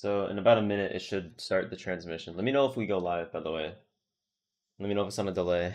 So in about a minute, it should start the transmission. Let me know if we go live, by the way. Let me know if it's on a delay.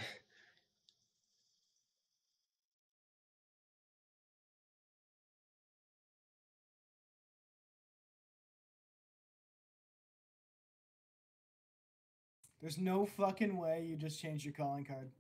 There's no fucking way you just changed your calling card.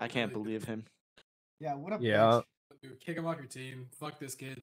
I can't believe him. Yeah, what a Yeah. bitch. Kick him off your team. Fuck this kid.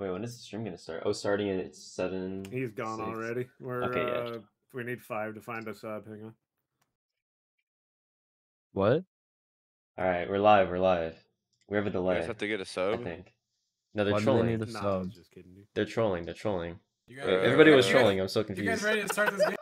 Wait, when is the stream gonna start? Oh, starting at seven. He's gone six. already. We're Okay, yeah. uh, we need five to find a sub. Hang on. What? All right, we're live. We're live. We have a You delay. guys have to get a sub. I think. No, they're Why do they trolling. need a Nah, I sub? was just kidding you. They're trolling. They're trolling. You Wait, everybody you was guys- trolling. I'm so You guys confused. ready to start this game?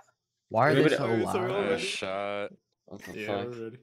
Why are they Everybody- so Oh, so loud? we're A shot. What the Yeah, fuck? we're ready.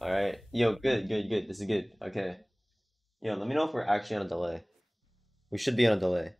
All right. Yo, good, good, good. This is good. Okay. Yo, let me know if we're actually on a delay. We should be on a delay.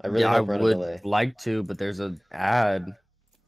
I really yeah, I hope we're on a would delay. like to, but there's an ad.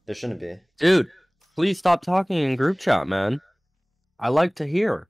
There shouldn't be. Dude, please stop talking in group chat, man. I like to hear.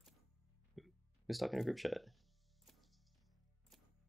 Who's talking in group chat?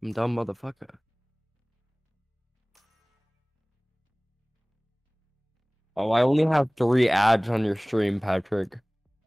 I'm dumb motherfucker. Oh, I only have three ads on your stream, Patrick.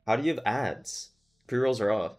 How do you have ads? Pre-rolls are off.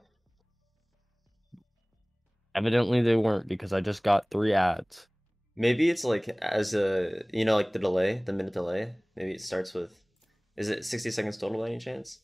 Evidently they weren't because I just got three ads. Maybe it's like as a you know like the delay, the minute delay. Maybe it starts with. Is it sixty seconds total by any chance?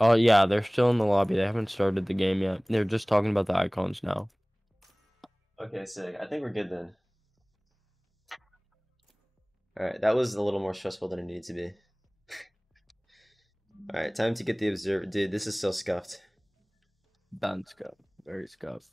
Oh yeah, they're still in the lobby. They haven't started the game yet. They're just talking about the icons now. Okay, sick. I think we're good then. All right, that was a little more stressful than it needed to be. All right, time to get the observer. Dude, this is so scuffed. Done scuff. Very scuffed.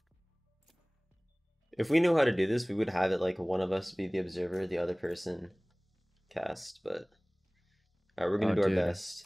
If we knew how to do this, we would have it like one of us be the observer, the other person cast. But all right, we're gonna Oh, do our dude. best.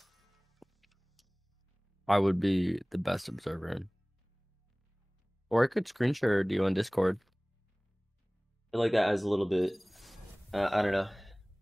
I would be the best observer. Or I could screen share do you on Discord. I like that as a little bit. Uh, I don't know.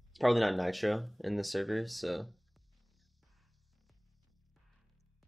It's probably not Nitro in the server, so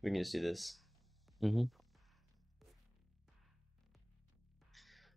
we can just do this. Mhm.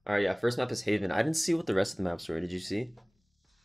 All right, yeah. First map is Haven. I didn't see what the rest of the maps were. Did you see?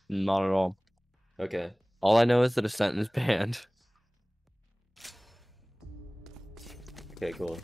Not at all. Okay. All I know is that Ascent is banned. Okay. Cool.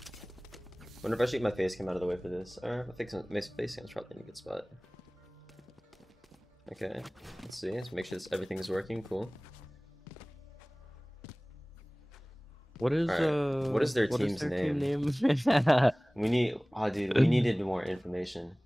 Wonder if I should get my face cam out of the way for this. Or my face, my face cam's probably in a good spot. Okay. Let's see. Let's make sure this, everything is working. Cool. What is Alright, uh what is their what team's their team name? name? We need. Oh, dude. We needed more information.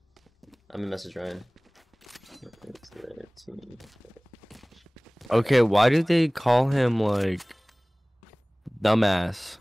I'm gonna message Ryan. It's their team. okay, why do they call him like dumbass?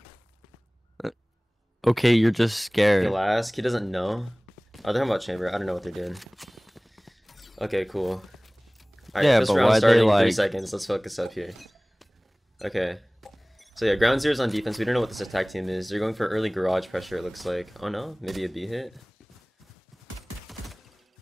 Okay, you're just scared. He'll ask. He doesn't know. Oh, they're talking about chamber. I don't know what they're doing. Okay, cool. Alright, Yeah, this but round why'd they, in three seconds. Let's focus up here. Okay. So yeah, ground zero's on defense. We don't know what this attack team is. They're going for early garage pressure, it looks like. Oh no, maybe a B hit.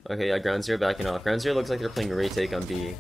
Okay, yeah, ground zero backing off. Ground zero looks like they're playing a retake on B.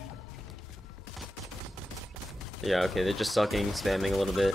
Yeah, okay, they're just sucking, spamming a little bit.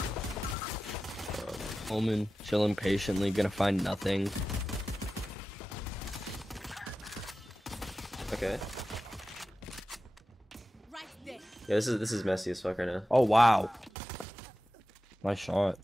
Um, Omen chilling patiently, gonna find nothing. okay. Yeah, this is this is messy as fuck right now. Oh wow. Nice shot.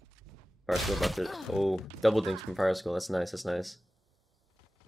Fire Skull about to. Oh, double dink from Fire Skull. That's nice. That's nice.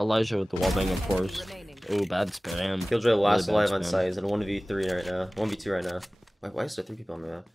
Elijah with the wallbang, of course. Remaining. Oh, bad spam. Killjoy last bad alive on spam. site. He's in a one v three right now. One v two right now. Why, why is there three people on the map?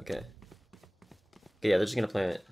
Okay. Okay, yeah, they're just gonna play it.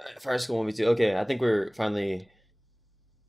Alright, Fire Skull one v two. Okay, I think we're finally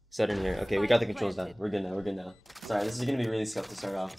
set in here. Okay, we got the controls down. We're good now. We're good now. Sorry, this is gonna be really scuffed to start off.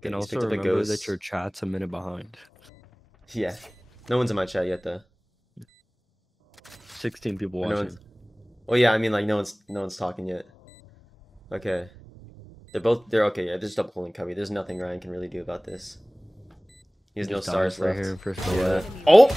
Okay, And he's also picked up a remember that your chat's a minute behind. Yeah. No one's in my chat yet though. 16 people No watching. one's- Well, yeah, I mean, like, no one's no one's talking yet. Okay. They're both, they're okay, yeah, they're just double holding Cubby. There's nothing Ryan can really do about this. He has no stars dies right left. here in first Yeah. bullet. Oh!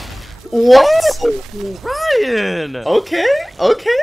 What? Ryan! Okay, okay.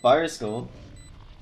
Fire Skull.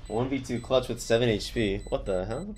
1v2 clutch with 7 HP. What the hell?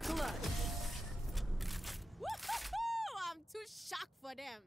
Clutch. Woo-hoo-hoo! I'm too shocked for them.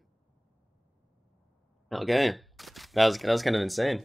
Okay, that was that was kind of insane.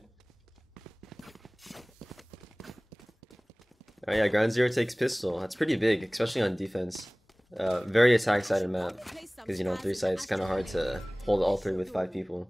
Oh yeah, ground zero takes pistol. That's pretty big, especially on defense. Uh, very attack sided map because you know three sides kind of hard to hold all three with five people.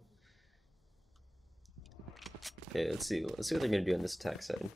Okay, let's see. Let's see what they're gonna do on this attack side.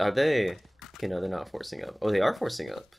Are they? Okay, no, they're not forcing up. Oh, they are forcing up.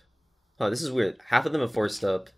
Huh, this is weird. Half of them have forced up.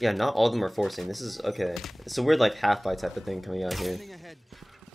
Yeah, not all of them are forcing. This is okay. It's a weird like half by type of thing coming out here.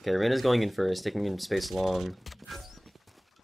Okay, Reyna's going in first, taking in space long.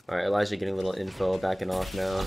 Alright, Elijah getting a little info, backing off now.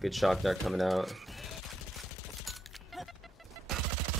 Good shock dart coming out.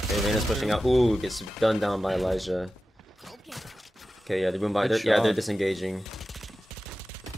Okay, Reyna's pushing out. Ooh, gets done down by Elijah. Okay, yeah, they're by. They're, yeah, they're disengaging.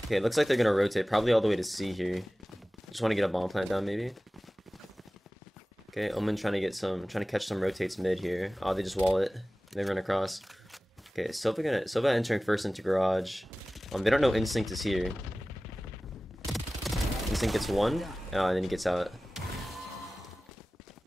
Okay, it looks like they're gonna rotate, probably all the way to C here. Just want to get a bomb plant down, maybe. Okay, Omen trying to get some, trying to catch some rotates mid here. Oh, they just wall it. They run across. Okay, Sova gonna, Sova entering first into garage. Um, they don't know Instinct is here. Instinct gets one, uh, and then he gets out.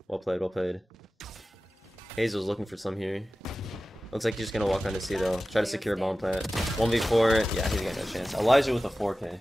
Well played, well played. Hazel's looking for some here. Looks like he's just gonna walk on to C though. Try to secure bomb plant. 1v4, yeah, he's got no chance. Elijah with a 4k.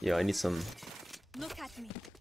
Yo, I need some.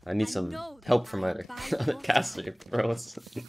I need some know that help from I my other caster, bro. What's... you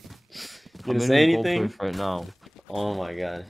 gonna say anything? proof right now. Oh my god.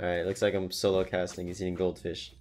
Alright, looks like I'm solo casting. He's eating goldfish.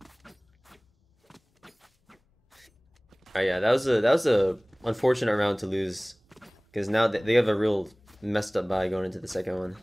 Alright, yeah, that was a that was a unfortunate round to lose, because now they, they have a real messed up buy going into the second one.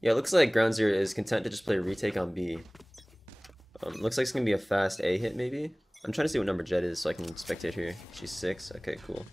Yeah, it looks like Ground Zero is content to just play retake on B. Um, looks like it's gonna be a fast A hit maybe. I'm trying to see what number Jett is so I can spectate here. She's six. Okay, cool.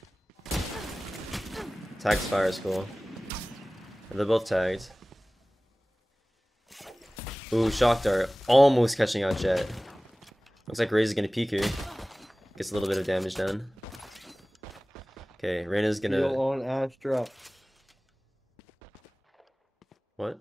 Tags fire is cool. They're both tagged. Ooh, shock dart. Almost catching out Jett. Looks like Ray's gonna peek here. Gets a little bit of damage done. Okay, Reyna's gonna. on Astra. What?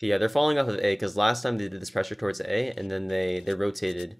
Yeah, they're falling off of A because last time they did this pressure towards A and then they they rotated.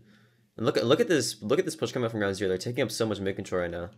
And look at look at this look at this push coming up from ground zero. They're taking up so much mid control right now.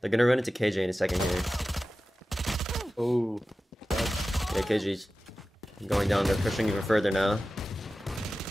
They're gonna run into KJ in a second here. Oh, Yeah, KJ's going down. They're pushing even further now.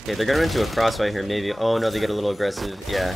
Okay, they're gonna run into a crossfire here, maybe. Oh no, they get a little aggressive. Yeah,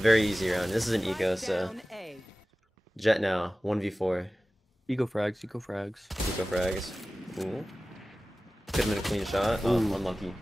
very easy round. This is an eco, so Jett now, one v four. eco frags, eco frags. Eco frags. Ooh. Could have been a clean shot. Oh, Ooh. unlucky.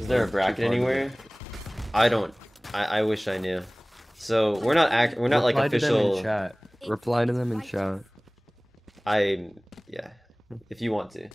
Is there a bracket anywhere? I don't. I, I wish I knew. So we're not act. We're not like Reply to them in chat. Reply to them in chat. I yeah. If you want to.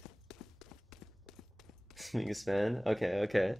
Being a fan. Okay. Okay.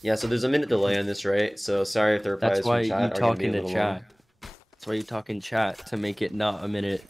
Yeah. So there's a minute delay on this, right? So sorry if the replies That's why from you chat are gonna talk be a in the little chat. long. That's why you talk in chat to make it not a minute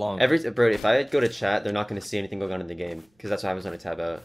long. Every bro, if I go to chat, they're not going to see anything going on in the game because that's what happens when I tab out.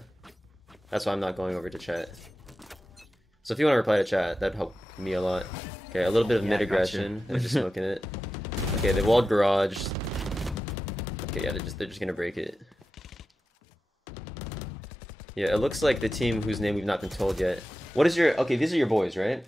That's why I'm not going over to chat. So if you want to reply to chat, that'd help me a lot. Okay, a little bit of Yeah, mid I got you. aggression. They're just smoking it. Okay, they walled garage. Okay, yeah, they're just they're just gonna break it. Yeah, it looks like the team whose name we've not been told yet. What is your okay? These are your boys, right?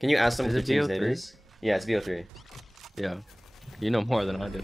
Can you ask them Is what their team's name VO3? is? Yeah, it's VO3. yeah, you know more than I do.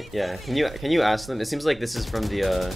I need Yeah, can you can you ask them? It seems like this is from the uh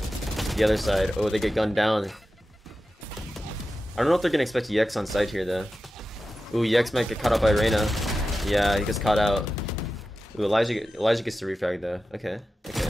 the other side. Oh, they get gunned down. I don't know if they're gonna expect EX on site here though. Ooh, EX might get caught up by Reyna. Yeah, he gets caught out. Ooh, Elijah Elijah gets the refrag though. Okay, okay.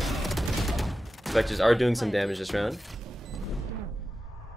Spectres are doing some damage this round.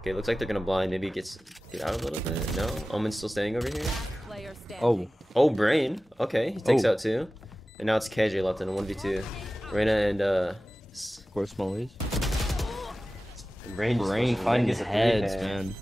Okay, looks like they're gonna blind. Maybe gets get out a little bit. No, Omen's still staying over here. Oh. Oh, Brain. Okay, he takes Oh. out two. And now it's KJ left in a 1v2. Reyna and uh of course, Molly's. Brain just Brain pushes. finding gets a three heads, K. man.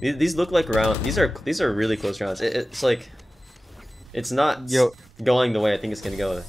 These, these look like round. These are these are really close rounds. It, it's like it's not Yo. going the way I think it's gonna go.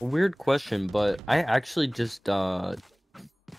Weird question, but I actually just uh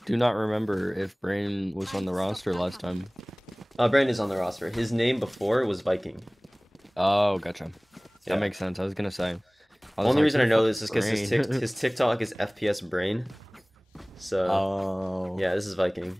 do not remember if Brain was on the roster last time. Uh, Brain is on the roster. His name before was Viking. Oh, gotcha. Yeah. That makes sense. I was gonna say. Only like, reason I know this is because his, tic- his TikTok is FPS Brain. So Oh. yeah, this is Viking.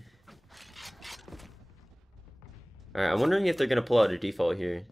Alright, I'm wondering if they're gonna pull out a default here.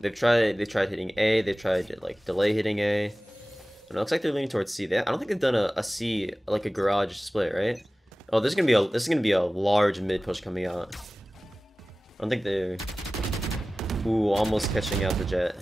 They've tried they tried hitting A, they've tried like delay hitting A. And it looks like they're leaning towards C. They, I don't think they've done a, a C like a garage split, right? Oh, this is gonna be a this is gonna be a large mid push coming out. I don't think they're Ooh, almost catching out the Jett.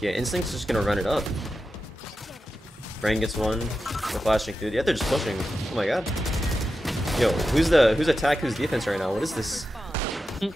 Yeah, Instinct's just gonna run it up. Brain gets one. They're flashing through. Yeah, they're just pushing. Oh my god. Yo, who's the who's attack, who's defense right now? What is this? oh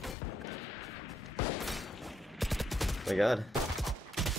my god.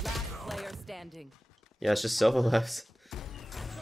Last player standing. Yeah, it's just Sova left.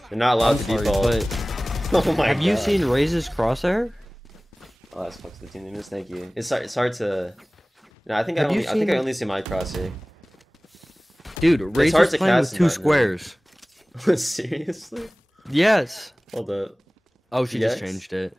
They're not allowed I'm to sorry, default. but oh my have god. you seen Raze's crosshair? Oh, that's fucks the team name. Thank you. It's hard. It's hard to. No, I think I Have you only. I think I only see my crosshair. Dude, Raze's playing with two that, squares. Seriously? Yes. Hold up. Oh, she just changed it.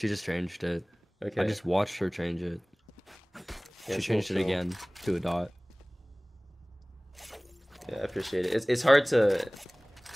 She just changed it. Okay. I just watched her change it. Yeah, she cool, changed it cool. again to a dot. Yeah, I appreciate it. It's it's hard to.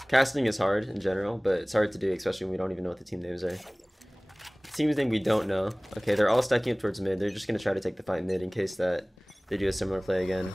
Casting is hard in general, but it's hard to do, especially when we don't even know what the team names are. The team's name we don't know. Okay, they're all stacking up towards mid. They're just gonna try to take the fight mid in case that they do a similar play again.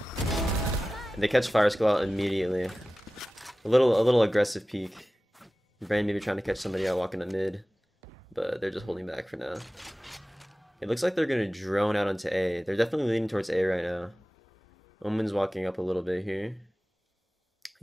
They catch Fire Skull out immediately. A little a little aggressive peek. Brain maybe trying to catch somebody out walking to mid, but they're just holding back for now. It looks like they're gonna drone out onto A. They're definitely leaning towards A right now. Omen's walking up a little bit here.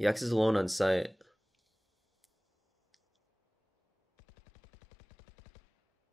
Yax is alone on site.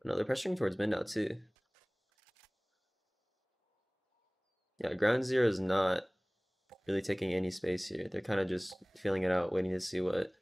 No, they're pressuring towards mid now too. Yeah, ground zero is not really taking any space here. They're kind of just feeling it out, waiting to see what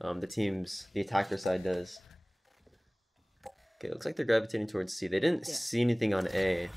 um, the team's, the attacker side does. Okay, looks like they're gravitating towards C. They didn't see anything on A.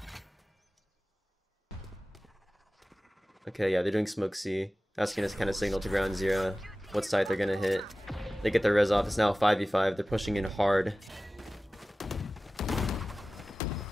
Okay, yeah, they're doing smoke C. That's gonna kind of signal to ground zero what side they're gonna hit. They get their res off. It's now 5v5. They're pushing in hard.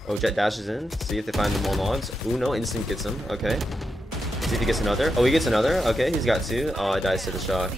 Oh, Jett dashes in. See if they find them on logs. Ooh, no. Instinct gets him. Okay. See if he gets another. Oh, he gets another. Okay, he's got two. Oh, it dies to the shock.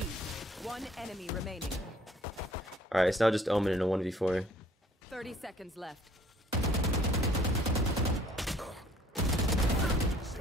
One enemy remaining. Alright, it's now just Omen in a 1v4. 30 seconds left.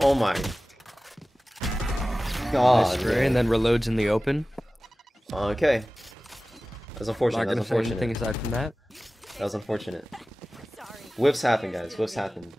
Oh my. God. spray, and then reloads in the open. Okay. That's unfortunate. Not That's gonna anything unfortunate. aside from that. That was unfortunate. Sorry. Whiffs happen, guys. Whiffs happen.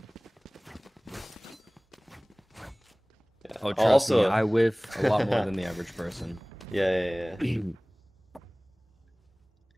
Oh, trust also, me, I whiff a lot more than the average person. Yeah, yeah, yeah.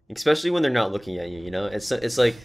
Especially when they're not looking at you, you know? It's it's like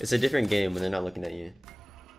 it's a different game when they're not looking at you.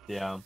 Yeah.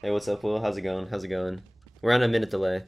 Hey, what's up, Will? How's it going? How's it going? We're on a minute delay.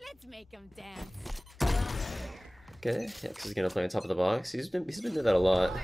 Let's make him dance. Okay, yeah, 'cause he's gonna play on top of the box. He's been he's been doing that a lot.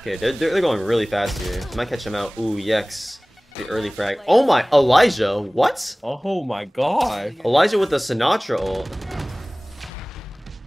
Okay, they're, they're, they're going really fast here. Might catch him out. Ooh, Yex. The early frag. Oh my, Elijah, what? Oh my god. Elijah with the Sinatra ult.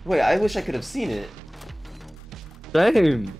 Wait, I wish I could have seen it. Same.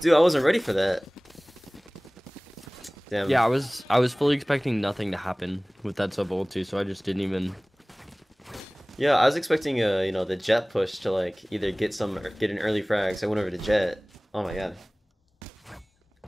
Dude, I wasn't ready for that. Damn. Yeah, I was I was fully expecting nothing to happen with that sub ult too, so I just didn't even. Yeah, I was expecting uh, you know, the Jett push to like either get some or get an early frag, so I went over to Jett. Oh my god.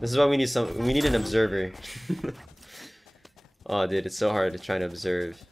This is why we need some we need an observer. oh dude, it's so hard to try to observe.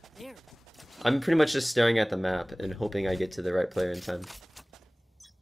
I'm pretty much just staring at the map and hoping I get to the right player in time.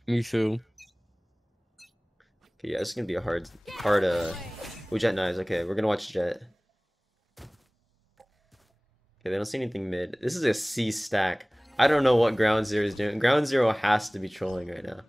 Me too. Okay, yeah, this is gonna be a hard hard uh Oh Jett knives, okay, we're gonna watch Jett. Okay, they don't see anything mid. This is a C stack. I don't know what ground zero is doing. Ground zero has to be trolling right now.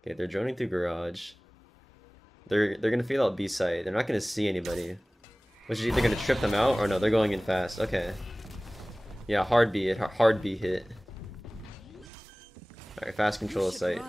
Okay, they're droning through garage. They're they're gonna feel out B site. They're not gonna see anybody. Which is either gonna trip them out or no, they're going in fast. Okay. Yeah, hard B hit, hard B hit. Alright, fast control of site.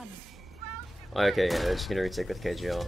Oh, okay, yeah, they're just gonna retake with KGL.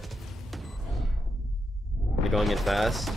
They're going in fast.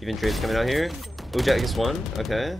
Even trades coming out here. Ujak gets one. Okay.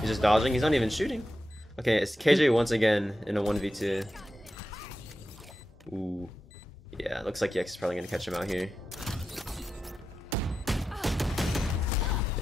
He's just dodging. He's not even shooting. Okay, it's KJ once again in a 1v2. Ooh. Yeah, looks like Yex is probably gonna catch him out here.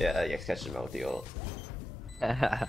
Yeah, Yex catches him out with the ult.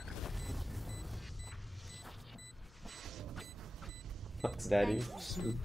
Pucks Daddy.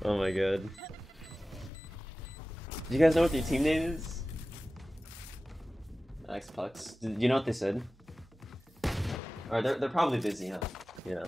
Oh my god. Do you guys know what their team name is? Pucks. Do you know what they said? Alright, they're, they're probably busy, huh? Yeah.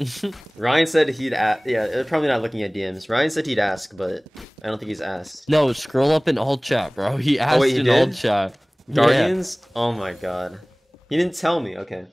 Ryan said he'd ask. Yeah, they're probably not looking at DMs. Ryan said he'd ask, but I don't think he's asked. no, scroll up in alt chat, bro. He asked Oh, wait, he in did? alt chat. Yeah. Guardians? Oh my god. He didn't tell me. Okay.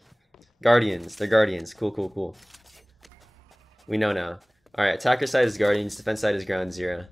Guardians. They're Guardians. Cool, cool, cool. We know now. Alright, attacker side is Guardians, defense side is Ground Zero.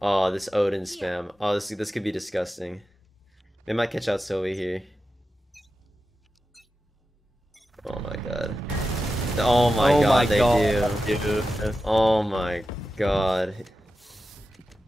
Oh, this Odin spam. Oh, this this could be disgusting. They might catch out Sylvie here. Oh my god. Oh my oh god, my they god, do. dude. Oh my god.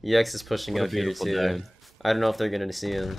EX is pushing What up here too. day. I don't know if they're gonna see him.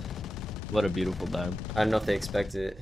What a beautiful day. I don't know if they expect it.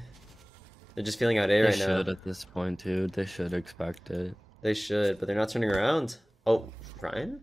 They're just feeling out A They right should at this point, too. They should expect it. They should, but they're not turning around. Oh, Ryan?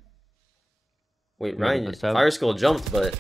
Wait, Yeah, Ryan, that's Fire Skull jumped, but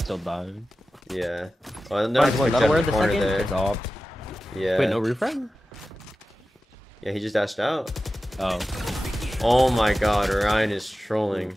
Still dying. yeah. Oh, no, Nice quick one. jump Not aware in the the corner second. there. It's off. Yeah. Wait, no refrag? Yeah, he just dashed out. Oh. Oh my god, Ryan is trolling.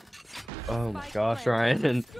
Oh my gosh, Ryan.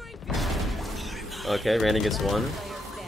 Okay, Random gets one.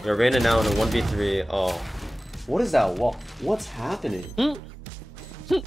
Yo, Random now in a 1v3. Oh. What is that wall? What's happening? Hmm. Hmm.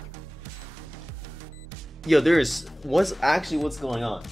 Yo, there's what's actually what's going on?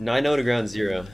Nine zero to ground zero.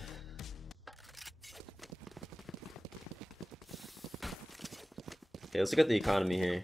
Okay, let's look at the economy here.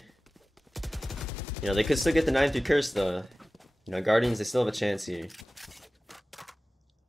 You know, they could still get the 9-3 curse though. You know, Guardians, they still have a chance here.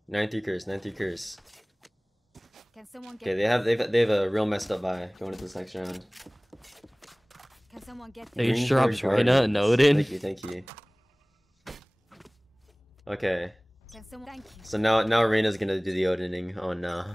9-3 curse, 9-3 curse. Can someone get Okay, they have they've they have a real messed up buy going into this next round. Can someone get They this? just Green dropped Bird Reyna and Guardians. Odin. Thank you, thank you. Okay, Can someone thank you? so now now Reyna's gonna do the Odining. Oh no.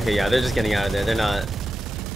Okay, yeah, they're just getting out of there. They're not.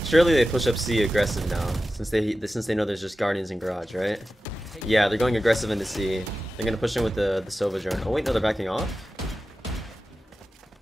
Surely they push up C aggressive now, since they since they know there's just Guardians in Garage, right? Yeah, they're going aggressive into C. They're gonna push in with the the Sova drone. Oh wait, no, they're backing off.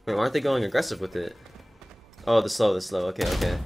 Wait, why aren't they going aggressive with it? Oh, the slow, the slow. Okay, okay.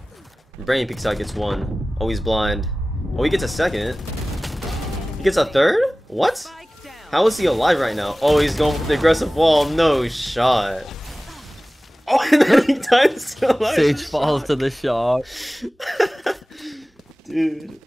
Brain peeks out, gets one. Oh, he's blind. Oh, he gets a second. He gets a third? What? How is he alive right now? Oh, he's going for the aggressive wall. No shot. Oh, and then he died still alive. Sage falls to the shot. Dude.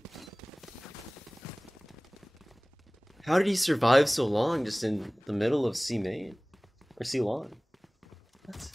How did he survive so long just in the middle of C main? Or C long? What?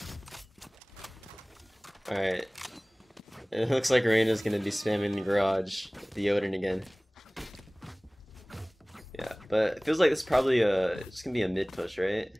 Alright. It looks like Reyna's gonna be spamming the garage, the Odin again. Yeah, but it feels like this is probably a, it's gonna be a mid push, right?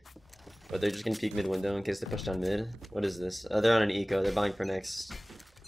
Or they're just gonna peek mid window in case they push down mid. What is this? Uh, they're on an eco, they're buying for next.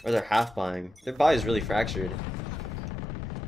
Or they're half buying. Their buy is really fractured.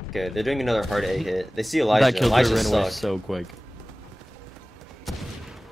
Okay, they're doing another hard A hit. They see Elijah. that killed Elijah Reyna away so quick.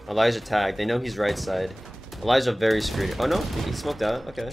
Elijah tagged. They know he's right side. Elijah very screwed. Oh no, he smoked out. Okay.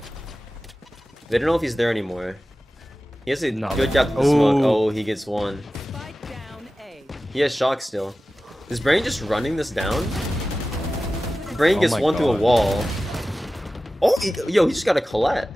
They don't know if he's there anymore. He has a No. good depth of smoke. Oh. Oh, he gets one. Spike down A. He has shock still. Is Brain just running this down? Brain Oh gets my one through a wall. Oh, he, yo, he just got a collat.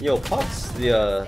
Yo, Pucks, the uh,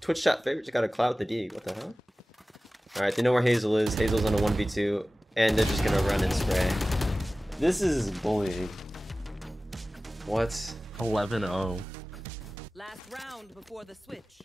Twitch chat favorite just got a clout with the D. What the hell? Alright, they know where Hazel is. Hazel's on a 1v2, and they're just gonna run and spray. This is bullying. What? 11-0. Last round before the switch.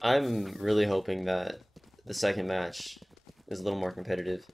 I'm really hoping that the second match is a little more competitive.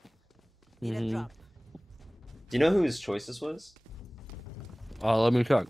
Need a Mhm. Do you know whose choice this was? Uh, let me check.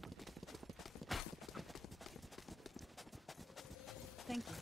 Thank you.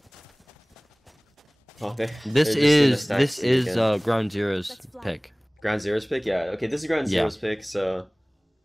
Oh, they, This they're just gonna is this is uh Ground Zero's pick. Ground Zero's pick? Yeah, okay, this is Ground Yeah. Zero's pick, so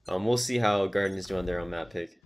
um, we'll see how Guardians do on their own map pick.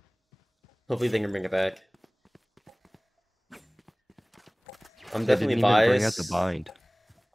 Hopefully they can bring it back. I'm They definitely didn't even bring out biased.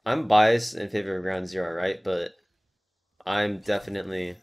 I'm biased in favor of Ground Zero, right? But I'm definitely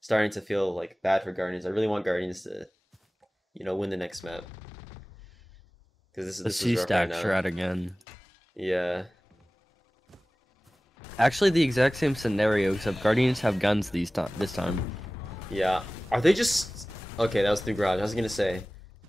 starting to feel like bad for Guardians. I really want Guardians to, you know, win the next map. Because this is The C stack right again. Yeah. actually the exact same scenario, except Guardians have guns these time. This time. Yeah. Are they just okay? That was through garage. I was gonna say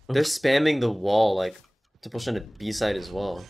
they're spamming the wall like to push on the B side as well.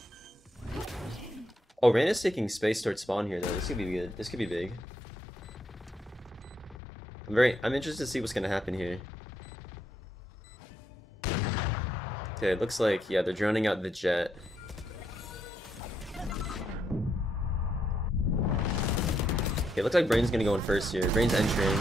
Oh, Reyna's taking space towards spawn here though. This could be good. This could be big. I'm very. I'm interested to see what's gonna happen here. Okay, it looks like yeah they're droning out the Jett. Okay, it looks like Brain's gonna go in first here. Brain's entering.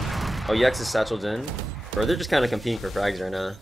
Oh, Yex is satcheled in. Or they're just kind of competing for frags right now.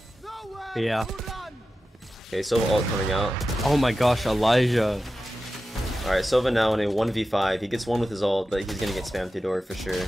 Yeah. Okay, Sova ult coming out. Oh my gosh, Elijah. Alright, Sova now in a 1v5. He gets one with his ult, but he's gonna get spammed through door for sure.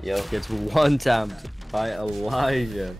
Yo. Gets one tapped by Elijah.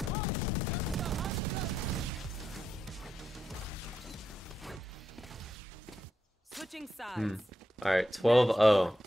Switching sides. Hmm. Alright, 12 0.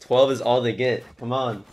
12 is all they get. Come on.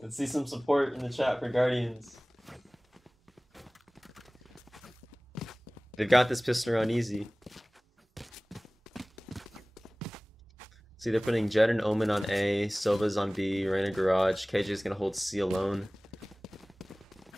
Let's see some support in the chat for Guardians. They've got this pistol on easy. See, they're putting Jett and Omen on A, Sova's on B, Reyna Garage, KJ's gonna hold C alone.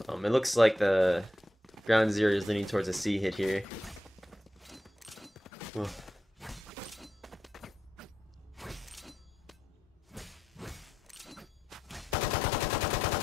Um, it looks like the ground zero is leaning towards a C hit here. Ugh.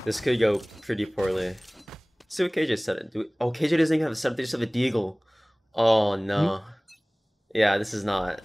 This could go pretty poorly. Let's see what KJ said. We... Oh, KJ doesn't even have a setup. They just have a deagle. Oh no. Yeah, this is not.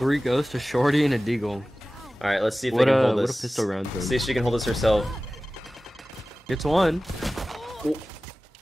Three goes to Shorty and a Deagle. All right, let's see if What they can a hold what a this. pistol round See if she can hold this herself. It's one.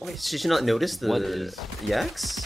Wait, she should not notice the What is- Yex?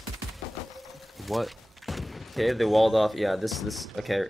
What? Okay, they walled off. Yeah, this this okay.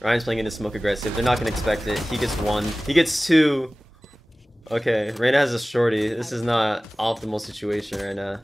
Ryan's playing into smoke aggressive. They're not gonna expect it. He gets one. He gets two. Okay, Reyna has a shorty. This is not optimal situation right now.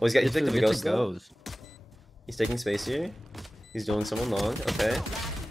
Oh, he's got Gets picked a- up a ghost. He's taking space here. He's doing someone long. Okay.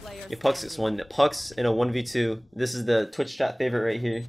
Last Yeah, Pucks is one. Pucks in a one v two. This is the Twitch chat favorite right here.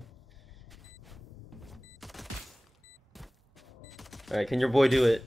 All right, can your boy do it?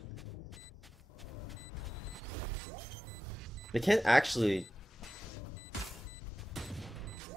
They can't actually.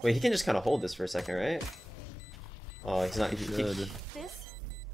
Wait, he can just kind of hold this for a second, right? Oh, he's not. He, he, Good. This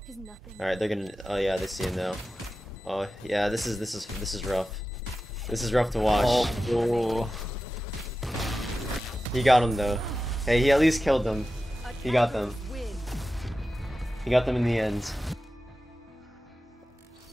is nothing. all right, they're gonna. Oh yeah, they see him now. Oh yeah, this is this is this is rough. This is rough to watch. Oh, He got him though. Hey, he at least killed them. He got them. He got them in the end.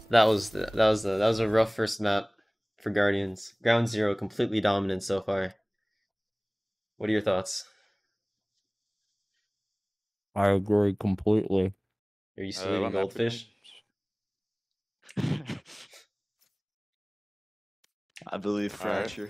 That was the, that was the, that was a rough first map for Guardians. Ground zero completely dominant so far. What are your thoughts? I agree completely. Are you Uh, still eating what map we goldfish? doing? I believe Alright. fracture.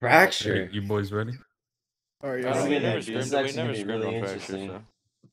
Fracture. You boys ready? Oh, yeah. is we never this screamed, we never screamed really on Fracture, so.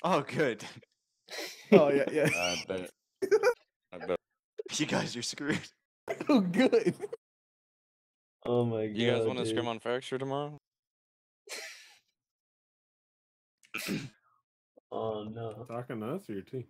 Oh, good. Oh yeah, yeah. I bet. I bet. You guys are screwed. Oh good. Oh my god. You guys want to scream on Fracture tomorrow? Oh no. Talking to us or your team?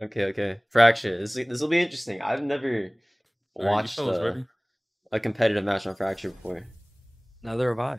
Okay, okay. Fracture. This this will be interesting. I've never watched fellas uh, ready? a competitive match on Fracture before. Neither have I.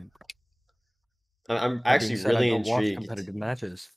I- I'm That actually being said, I really don't watch intrigued. competitive matches.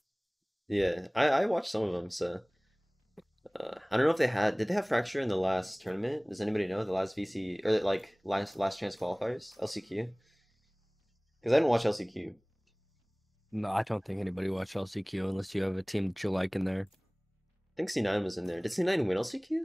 Yeah, I I watched some of them. So uh, I don't know if they had. Did they have fracture in the last tournament? Does anybody know the last VC or like last last chance qualifiers LCQ? Because I didn't watch LCQ. No, I don't think anybody watched LCQ unless you have a team that you like in there. I think C9 was in there. Did C9 win LCQ?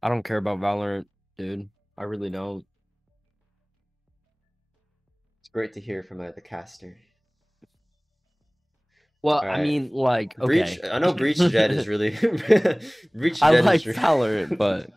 I don't care about Valorant, dude. I really don't. It's great to hear from uh, the caster. Well, I mean, like, okay. Breach. I know Breach Jett is really. Breach I like is re- Valorant, but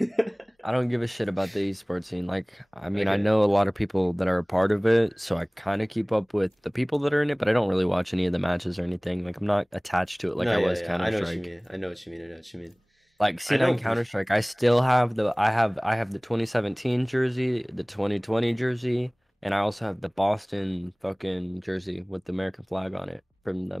I don't give a shit about the esports scene. Like, I mean, I know a lot of people that are a part of it, so I kind of keep up with the people that are in it, but I don't really watch any of the matches or anything. Like, I'm not attached to it like No, I yeah, was yeah, Counter I know what you Strike. mean. I know what you mean. I know what you mean. Like I know C9 Counter Strike, I still have the I have I have the 2017 jersey, the 2020 jersey, and I also have the Boston fucking jersey with the American flag on it from the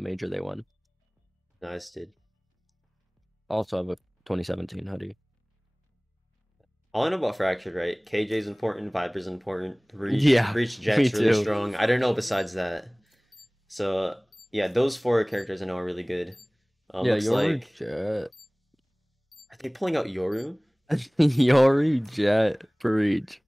major they won. Nice, dude. Also have a 2017 hoodie. All I know about Fractured, right? KJ's important, Viper's important, Breach, Yeah, Breach Jett's really strong. I don't know besides that. So yeah, those four characters I know are really good. Um, yeah, Yoru like Jett. are they pulling out Yoru? Yoru Jett Breach.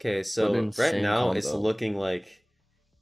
Okay, so right now it's looking like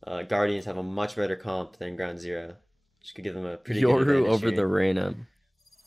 uh, Guardians have a much better comp than Ground Zero, which could give them a pretty good Yoru over here. the Reyna.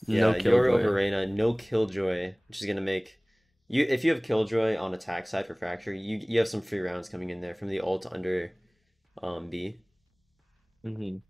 Yeah, No Yoru over Reyna, no Killjoy, which is gonna make you if you have Killjoy on attack side for Fracture, you you have some free rounds coming in there from the ult under um B. Mhm.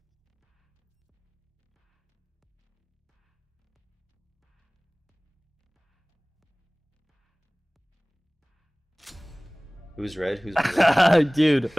Who's red? Who's blue? Dude,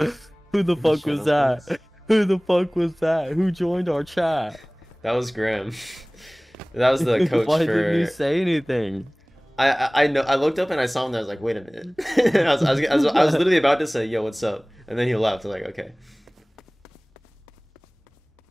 who the fuck was Shadow that? Who the fuck was that? Who joined our chat? that was Graham. that was the coach Why for. didn't you say anything? I, I know I looked up and I saw him. and I was like, wait a minute. I, was, I, was, I was I was literally about to say, yo, what's up? And then he left. I'm like, okay.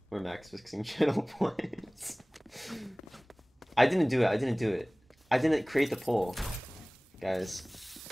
We're max fixing channel points. I didn't do it. I didn't do it. I didn't create the poll, guys.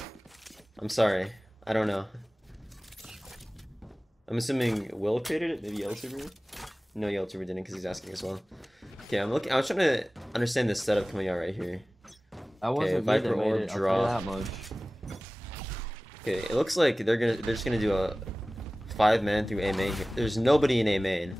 I'm sorry. I don't know. I'm assuming Will created it. Maybe YellowTuber. No, YellowTuber didn't because he's asking as well. Okay, I'm looking. I was trying to understand this setup coming out right here. I wasn't me Viper that made orb it, I'll tell you drop. that much. Okay, it looks like they're gonna they're just gonna do a five man through A main. There's nobody in A main.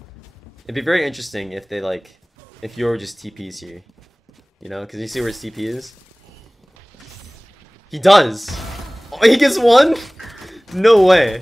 It'd be very interesting if they like if you're just TPs here. You know, because you see where his TP is. He does. Oh, he gets one. No way.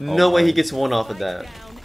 Oh no Oh way he gets one off of that. Down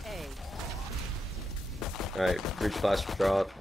A. Alright, bridge flash drop.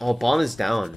Oh, bomb is down.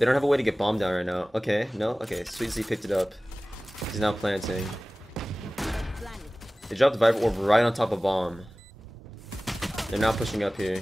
They don't have a way to get bomb down right now. Okay, no? Okay, Sweet Z picked it up. He's now planting. They dropped the Viper Orb right on top of bomb. They're now pushing up here.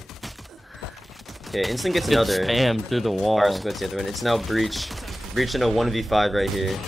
Okay, Instinct gets Get another. spammed through the wall. Fire splits the other one. It's now Breach. Breach in a 1v5 right here.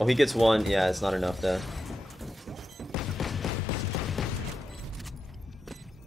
Oh, he gets one. Yeah, it's not enough though.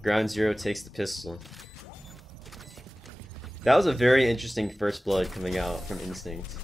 Ground Zero takes the pistol. That was a very interesting first blood coming out from Instinct.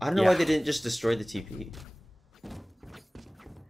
I don't know why they didn't just destroy the TP.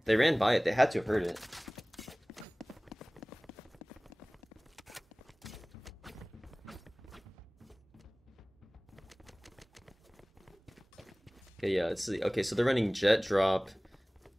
They ran by it. They had to have heard it. Okay, yeah, let's see. Okay, so they're running Jett drop.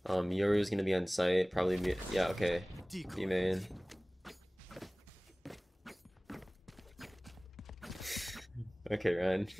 Um, Yoru's gonna be on site. Probably be. Yeah, okay. B main. Okay, Ryan.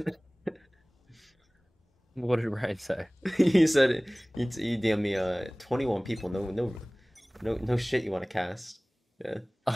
What did Ryan say? you said you, you DM me uh 21 people. No, no, no, no shit. You want to cast? Yeah.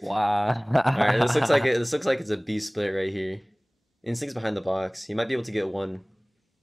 Wow. All right. This looks like it, this looks like it's a B split right here. Instinct's behind the box. He might be able to get one,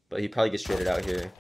but he probably gets traded out here.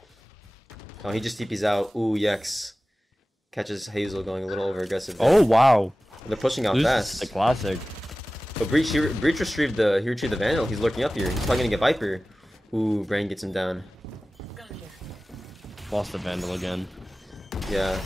Oh, he just TP's out. Ooh, Yex catches Hazel going a little over aggressive. there. Oh wow. they're pushing out This fast. the classic. But Breach, he, Breach retrieved the he retrieved the Vandal. He's lurking up here. He's probably gonna get Viper. Ooh, Brain gets him down. Lost the Vandal again. Yeah.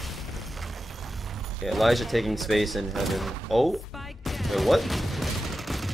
Yeah, Elijah taking space in heaven. Oh, wait, what?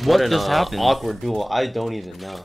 What an, just uh, happened? Awkward duel. I don't even know.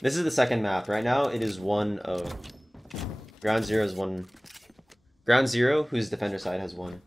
This is the second map. Right now, it is one of Ground Zero is one. Ground Zero, whose defender side has one.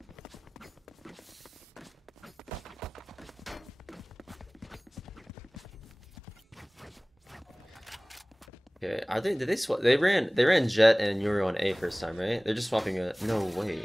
Okay, I think did they swap? They ran they ran Jett and Yoru on A first time, right? They're just swapping a no way.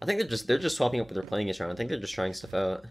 I think they're just they're just swapping up what they're playing each round. I think they're just trying stuff out.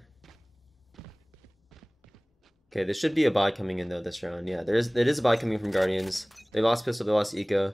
Okay, there should be a buy coming in though this round. Yeah, there is there is a buy coming from Guardians. They lost pistol, they lost eco.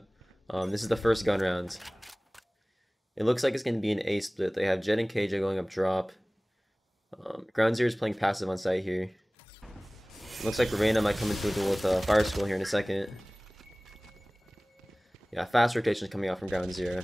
Um, this is the first gun round. It looks like it's going to be an A split. They have Jett and KJ going up drop. Um, Ground Zero is playing passive on site here. Looks like Reyna might come into a duel with uh, Fire Skull here in a second. Yeah, fast rotation is coming out from Ground Zero.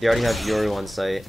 They already have Yoru on site.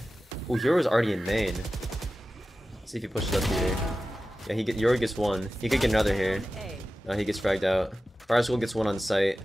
Oh, Yoru's already in main. Let's see if he pushes up here. Yeah, he get Yoru gets one. He could get another here. No, he gets fragged out. Fire Skull gets one on site.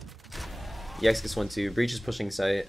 EX gets one too. Breach is pushing site.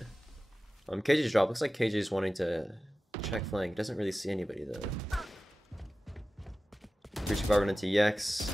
Um, KJ's drop. Looks like KJ's wanting to check flank. Doesn't really see anybody though. Breach forward into EX.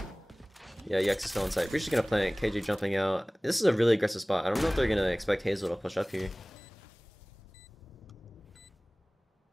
Yeah, Yex is still in sight. Breach is gonna plant. KJ jumping out. This is a really aggressive spot. I don't know if they're gonna expect Hazel to push up here.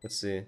Let's see.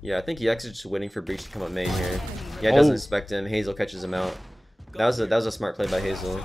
Yeah, I think Yex is just waiting for Breach to come up main here. Yeah, he doesn't Oh. expect him. Hazel catches him out. That was a that was a smart play by Hazel.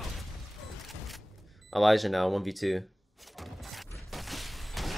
Elijah now, 1v2.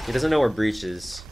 He doesn't know where Breach is.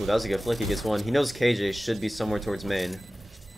Ooh, that was a good flick. He gets one. He knows KJ should be somewhere towards main.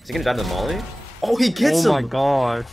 Is he gonna die to the molly? Oh, he gets oh him! oh my him! gosh.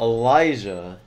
Elijah.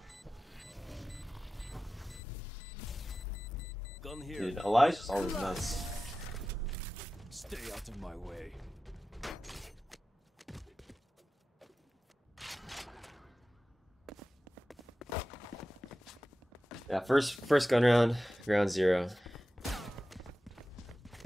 Dude, Elijah's always nuts. Stay out of my way. Yeah, first first gun round, ground zero.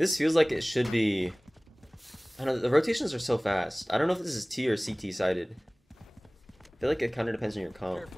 This feels like it should be. I don't know. The rotations are so fast. I don't know if this is T or CT sided. I feel like it kind of depends on your comp.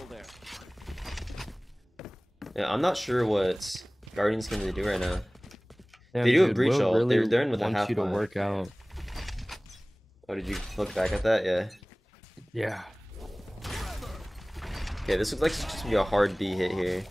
Yeah, I'm not sure what Guardian's gonna do right now. Damn, They do a dude, breach Will ult. really They're- they're in with a wants half you to buy. work out. Oh, did you look back at that? Yeah. Yeah. Okay, this looks like it's just gonna be a hard B hit here.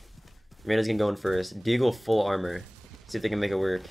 Reyna's gonna go in first. Deagle full armor. See if they can make it work.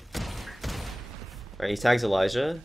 Alright, he tags Elijah.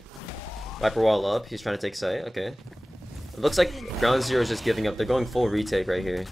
Viper wall up. He's trying to take sight. Okay. It looks like Ground Zero is just giving up. They're going full retake right here.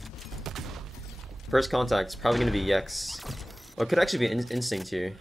First contact's probably gonna be Yex. Or it could actually be in Instinct here.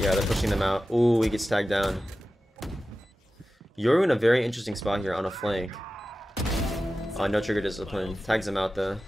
Yeah, they're pushing them out. Ooh, he gets tagged down. You're in a very interesting spot here on a flank. Oh, no trigger discipline. Tags him out though.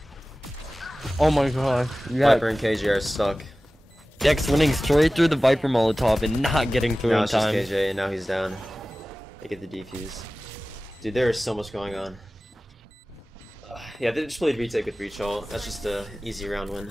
Oh my god. Yeah. Viper and KJ are stuck. Dex winning straight through the Viper Molotov and not getting through Now in it's just. KJ, and now he's down. They get the defuse. Dude, there is so much going on. Uh, yeah, they just played retake with breach ult. That's just a easy round win.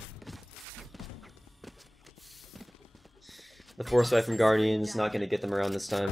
The force fight from Guardians not gonna get them around this time.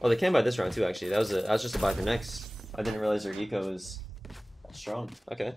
Oh, they can buy this round too. Actually, that was a that was just a buy for next. I didn't realize their eco was strong. Okay.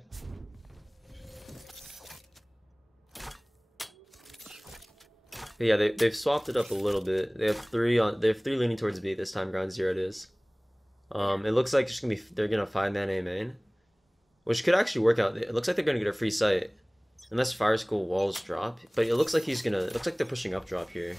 But yeah, they they've swapped it up a little bit. They have three on. They have three leaning towards B this time. Ground zero it is. Um, it looks like it's gonna be they're gonna five man A main, which could actually work out. It looks like they're gonna get a free sight, unless Fire Skull walls drop. But it looks like he's gonna. It looks like they're pushing up drop here.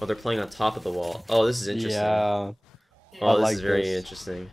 Oh, they're playing on top of the wall. Oh, this is interesting. Yeah. Oh, I this like is very this. interesting.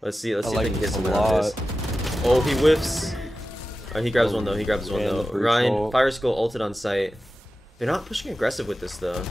Let's see. Let's I see like if they can get out of this. Oh, he whiffs. Alright, he grabs Oh, one though. He grabs one though. Um, Ryan, ult. Fire Skull ulted on site. They're not pushing aggressive with this though.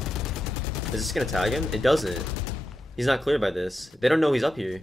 Is this gonna tag him? It doesn't. He's not cleared by this. They don't know he's up here.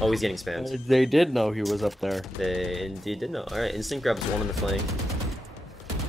Oh, he's getting spammed. Uh, they did know he was up there. They indeed did know. Alright, Instinct grabs one on the flank.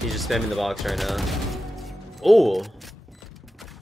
He's just spamming the box right now. Oh!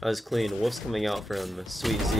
That was clean. Wolf's coming out from Sweet Z.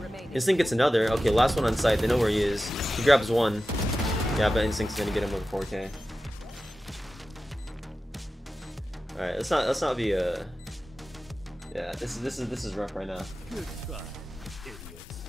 remaining. Instinct gets another. Okay, last one on site. They know where he is. He grabs one. Yeah, but Instinct's gonna get him with 4K. Alright, let's not let's not be uh Yeah, this is this is this is rough right now. Good try, idiots.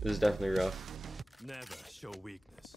This is definitely rough. Never show weakness.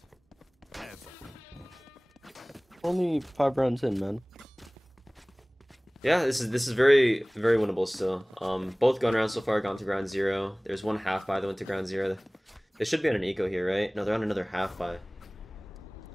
Ever. Only five rounds in, man. Yeah, this is this is very very winnable still. Um, both gun rounds so far gone to ground zero. There's one half by that went to ground zero. They should be on an eco here, right? No, they're on another half buy.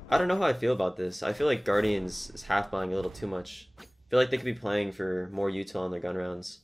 I don't know how I feel about this. I feel like Guardians is half buying a little too much. I feel like they could be playing for more util on their gun rounds.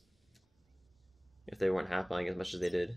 If they weren't half buying as much as they did.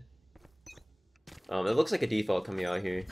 Um, it looks like a default coming out here.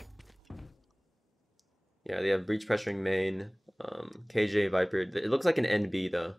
Yeah, they have breach pressuring main. Um, KJ Viper. It looks like an NB though.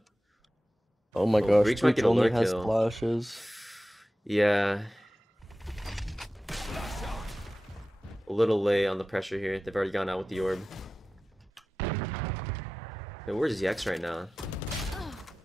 Oh my Oh, gosh, Breach might get only has kill. flashes. Yeah. A little late on the pressure here. They've already gone out with the orb. Hey, where's Yex right now?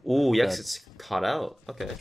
Ooh, Yex Yeah. gets caught out. Okay.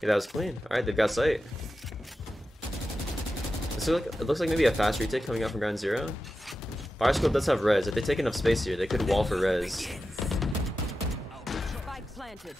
Yeah, that was clean. Alright, they've got sight. This looks like, it looks like maybe a fast retake coming out from ground zero. Fire Skull does have res. If they take enough space here, they could wall for res. Spike planted.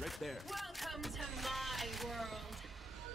Right there.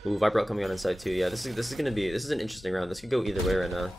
Ooh, Viper ult coming out inside too. Yeah, this is this is gonna be this is an interesting round. This could go either way right now.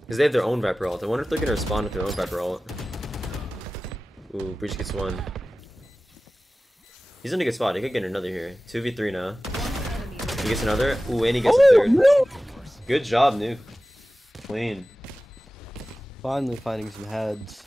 Because they have their own Viper ult. I wonder if they're gonna respond with their own Viper ult. Ooh, Breach gets one. He's in a good spot. He could get another here. 2v3 now. He gets another. Ooh, and he gets Oh, a third. Good job, Nuke. Clean. Finally finding some heads.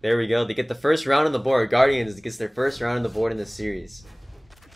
There we go. They get the first round on the board. Guardians gets their first round on the board in this series.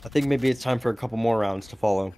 I think maybe it's time for a couple more rounds to follow.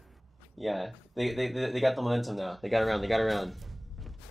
Yeah, they, they, they, got the momentum now. They got around. They got around.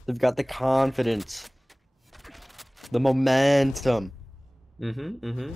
They've got the confidence, the momentum, Mm-hmm, mm-hmm.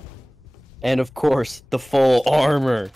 and of course, the full armor.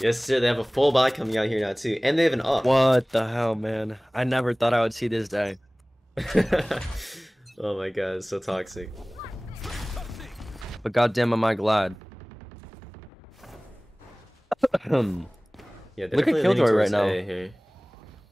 Yes, sir. They have a full body coming out here now, too. And they have an up. What the hell, man? I never thought I would see this day. oh my god, it's so toxic. But goddamn, am I glad. Um, yeah, Look at Killjoy right now. Here.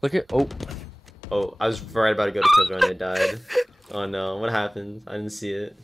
Look at oh, Oh, I was right about to go to Killjoy and it died. Oh no, what happened? I didn't see it.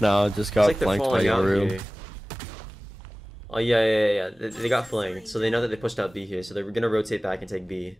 no, just It's got like flanked by Yoru. Oh yeah, yeah, yeah, yeah. They, they got flanked, so they know that they pushed out B here, so they're gonna rotate back and take B.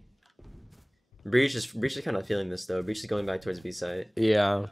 Breach is Breach is kind of feeling this though. Breach is going back towards B site. Yeah.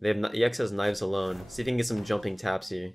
They have Yex has knives alone. See if he can get some jumping taps here.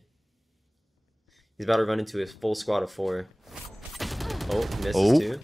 He's about to run into his full squad of four. Oh, misses Oh. too.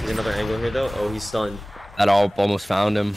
There's another angle here though. Oh, he's stunned. That all almost found him.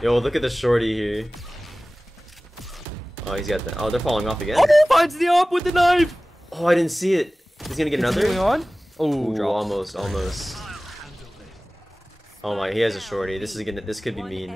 Yo, look at the shorty here. Oh, he's got the. Oh, they're falling off again. Oh, he finds the op with the knife. Oh, I didn't see it. He's gonna get Continuing another. on. Oh, Ooh, drops. almost, almost. Oh my, he has a shorty. This is gonna. This could be mean.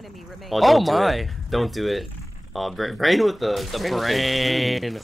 Oh, Oh don't do my. it. Don't do it. Uh, oh, brain, brain with the The brain with the- brain.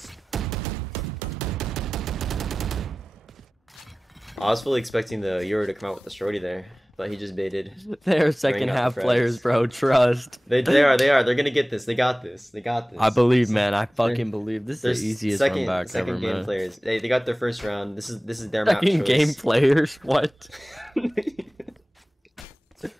I was fully expecting the Yoru to come out with the shorty there, but he just baited. They're second out the half players, bro. Trust. They, they are, they are. They're gonna get this. They got this. They got this. I believe, man. I fucking believe. This is the easiest second, run back second ever, game man. players. They, they got their first round. This is this is their map Second game players. What?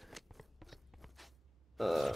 uh.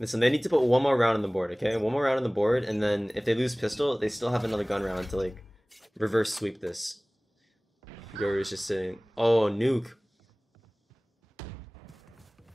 Listen, they need to put one more round on the board, okay? One more round on the board, and then if they lose pistol, they still have another gun round to like reverse sweep this. Yoru's just sitting. Oh, nuke.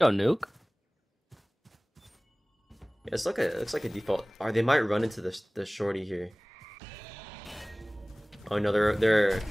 Yo, nuke. Yeah, it's like a it looks like a default. Or they might run into the the shorty here. Oh no, they're they're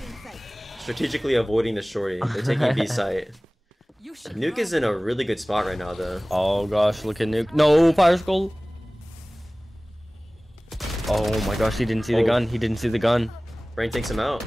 strategically avoiding the shorty. They're taking B site. Nuke is in a really good spot right now, though. Oh gosh, look at nuke. No fire skull. Oh my gosh, he didn't see the Oh. gun. He didn't see the gun. Brain takes him out.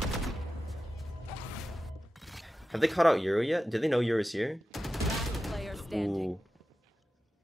Have they caught out Yoru yet? Do they know Yoru's here? Last player standing. Ooh.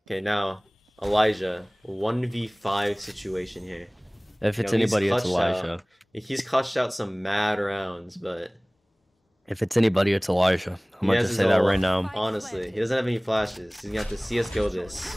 Okay, now Elijah, one v five situation here. If it's No, he's anybody, it's clutched out. Elijah. He's clutched out some mad rounds, but If it's anybody, it's Elijah. I'm he about to say that right now. honestly, he doesn't have any flashes. He's gonna have to CS:GO this.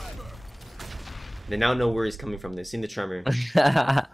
They now know where he's coming from. They've seen the tremor.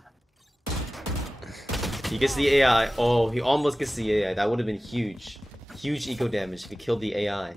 He gets the AI. Oh, he almost gets the AI. That would have been huge. Huge eco damage if he killed the AI.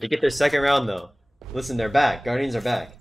They get their second round though. Listen, they're back. Guardians are back.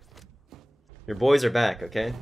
Your boys are back, okay?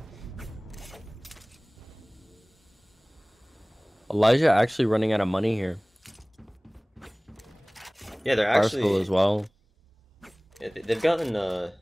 Elijah actually running out of money here. Yeah, they're actually. skull as well. Yeah, they- They've gotten uh,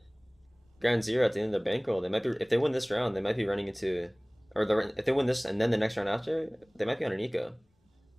ground zero at the end of their bankroll. They might be if they win this round, they might be running into, or the, if they win this and then the next round after, they might be on an eco.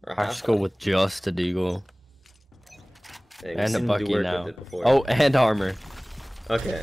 Or a Fire half with just a deagle Hey, and a bucky now. with it before. Oh, and armor. Okay.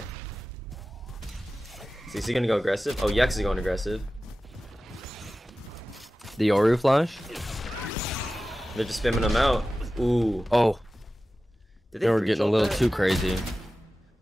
So is he gonna go aggressive? Oh, Yex is going aggressive. The Yoru flash. They're just spamming him out. Ooh. Oh, Did they were getting a little that? too crazy.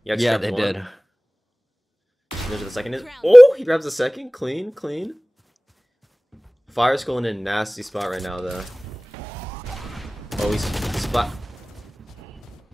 Yex Yeah, they one. did. There's the second is. Oh, he grabs the second. Clean, clean. Fire skull in a nasty spot right now, though. Oh, he's spot.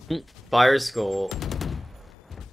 Hmm. Fire skull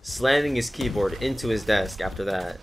slamming his keyboard into his desk after that.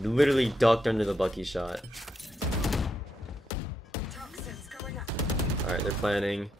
Literally ducked under the Bucky shot. Alright, they're planning.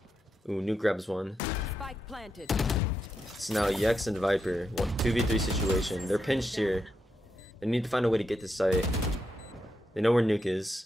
Ooh, Nuke grabs one. Spike planted. It's now Yex and Viper. What 2v3 situation. They're pinched here. They need to find a way to get this site. They know where Nuke is.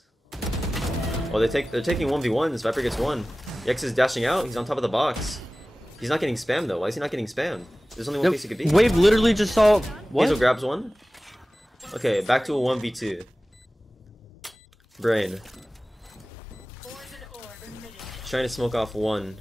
Oh, they take they're taking 1v1s. Viper gets one. Yex is dashing out. He's on top of the box. He's not getting spammed though. Why is he not getting spammed? There's only one Nope. place he could be. Wave literally just saw Hazel grabs one. Okay, back to a 1v2. Brain. Trying to smoke off one.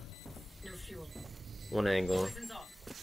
One angle.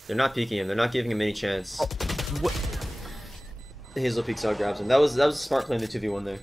They're not peeking him. They're not giving him any chance. Oh, what- Hazel out, grabs him. That was that was a smart play in the 2v1 there.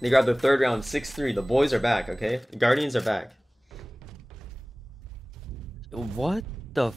They grabbed the third round, 6-3. The boys are back, okay? The Guardians are back. What the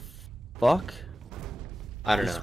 fuck? I don't know.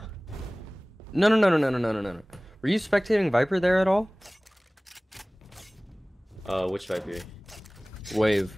No, no, no, no, no, no, no, no, no. Were you spectating Viper there at all? Uh, which Viper? Wave.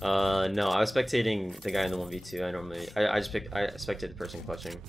Uh, no, I was spectating the guy in the 1v2. I normally, I, I just picked, I spectated the person clutching.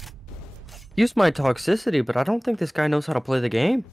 Use my toxicity, but I don't think this guy knows how to play the game.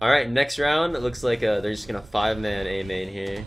Alright, next round, it looks like uh, they're just gonna five-man A main here.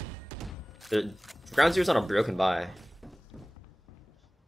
The ground zero's on a broken buy.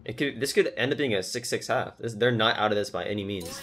It could, this could end up being a 6-6 half. This, they're not out of this by any means.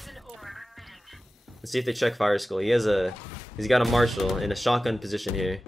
Let's see if they check Fire Skull. He has a, he's got a Marshal in a shotgun position here.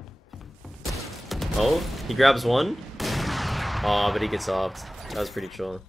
Oh, he grabs one. Aw, but he gets off. That was pretty troll.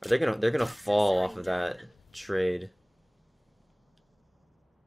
They're gonna, they're gonna fall off of that trade.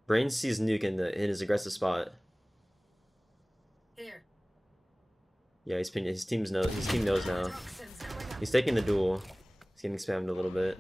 Brain sees Nuke in the in his aggressive spot. Yeah, he's. His team's know. His team knows now. He's taking the duel. He's getting spammed a little bit.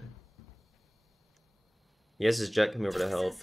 He has his Jett coming over to help.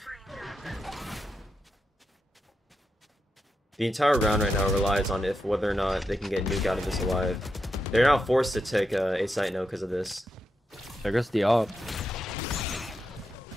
The entire round right now relies on if whether or not they can get Nuke out of this alive. They're now forced to take uh, a site no because of this. I guess the op.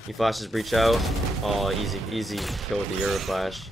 He flashes breach out. Oh, easy, easy kill with the Yoru flash.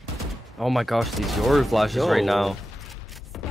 Oh my gosh, these Yoru flashes right now.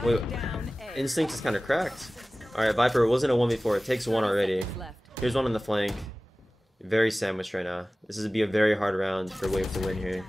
Wait. Instinct is kind of cracked. Alright, Viper it wasn't a 1v4. It takes one already. Here's one on the flank. Very sandwiched right now. This is gonna be a very hard round for Wave to win here.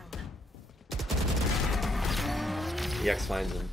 Yex finds him.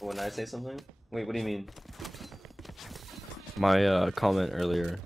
Oh, When I say something? Wait, what do you mean? My uh, comment earlier.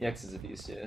Yex is a beast, yeah.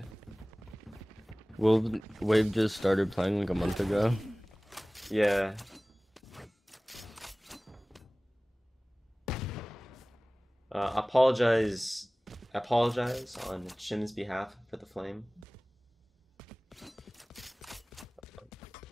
Will Wave just started playing like a month ago? Yeah. Uh, apologize, apologize on Shim's behalf for the flame.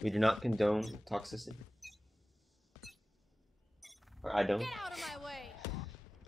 We do not condone toxicity. Or I don't. Get out of my way.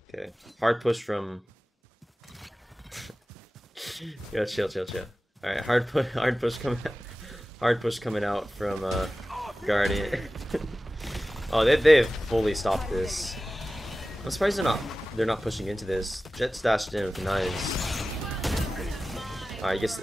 Okay. Hard push from. yeah, chill, chill, chill. All right, hard push, hard push coming, hard push coming out from uh, Guardian. oh, they they've fully stopped this. I'm surprised they're not they're not pushing into this. Jett stashed in with knives. All right, I guess.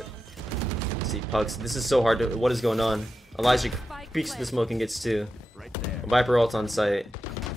See, Pugs. This is so hard to. What is going on? Elijah peeks the smoke and gets two. Viper ult on site.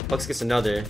Pugs gets another.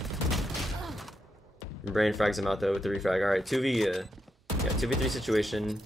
Brain frags him out though with the refrag. Alright, 2v, uh, yeah, 2v3 situation.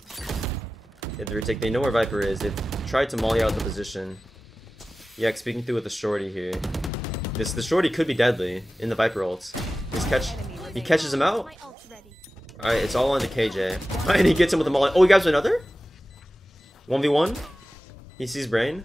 They retake. They know where Viper is. They've tried to molly out the position. Yeah, speaking through with the shorty here. This the shorty could be deadly in the Viper ults. He's catch he catches him out. Alright, it's all on to KJ. and he gets him with the molly. Oh, he grabs another? 1v1? He sees Brain.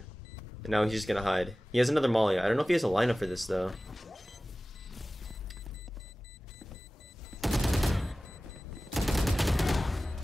And now he's just gonna hide. He has another molly. I don't know if he has a lineup for this though.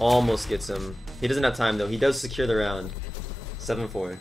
Almost gets him. He doesn't have time though. He does secure the round. 7-4.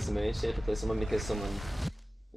SMA, she had to play someone because someone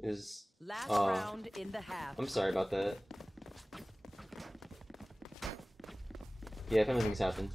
is... Last Oh. round in the half. I'm sorry about that. Yeah, if anything's happened.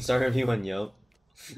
Sorry everyone Yelp.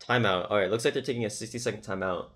timeout. Alright, looks like they're taking a 60 second timeout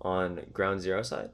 on ground zero side.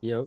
Yep.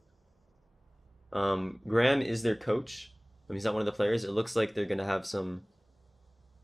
Um, Graham is their coach. I mean, he's not one of the players. It looks like they're gonna have some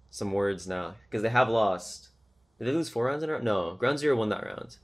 some words now because they have lost. Did they lose four rounds in a row? No, Ground Zero won that round.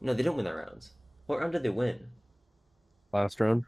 No, they didn't win that round. What round did they win? Last round,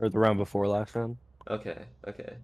or the round before last round. Okay, okay.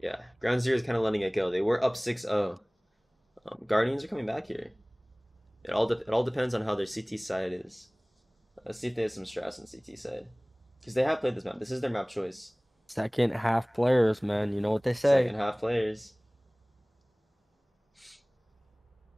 Yeah, Ground Zero is kind of letting it go. They were up 6-0. Um, Guardians are coming back here. It all it all depends on how their CT side is. Let's see if they have some stress on CT side, because they have played this map. This is their map choice. Second half players, man. You know what they say. Second half players.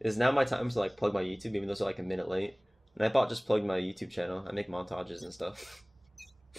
Is now my time to like plug my YouTube, even though it's like a minute late. And I thought just plug my YouTube channel. I make montages and stuff.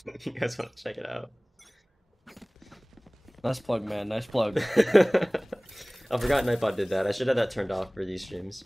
you guys want to check it out? Nice plug, man. Nice plug. I forgot Nightbot did that. I should have that turned off for these streams.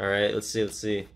Alright, let's see, let's see.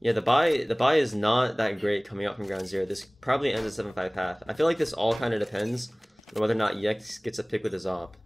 Yeah, the buy the buy is not that great coming out from ground zero. This probably ends at 7-5 path. I feel like this all kind of depends on whether or not Yex gets a pick with his op.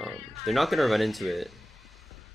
Um, they're not going to run into it.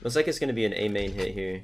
Looks like it's going to be an A main hit here.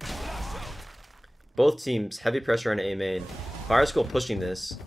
Both teams, heavy pressure on A main. Fire Skull pushing this.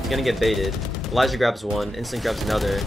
He's going to get baited. Elijah grabs one, Instinct grabs another.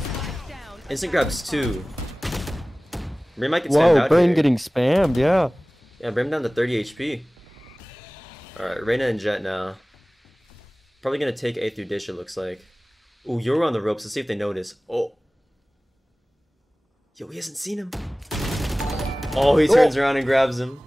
Instinct grabs two. Brain might get Whoa, out brain here. getting spammed. Yeah. Yeah, bring him down to 30 HP. Alright, Reyna and Jett now. Probably gonna take A through dish, it looks like. Ooh, you're on the ropes. Let's see if they notice. Oh. Yo, he hasn't seen him. Oh, he turns around and grabs him.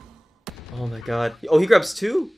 Oh my god. Oh, he grabs two.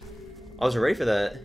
I wasn't ready for that.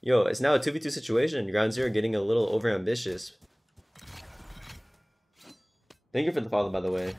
Yo, it's now a 2v2 situation. Ground Zero getting a little over ambitious. Thank you for the follow, by the way.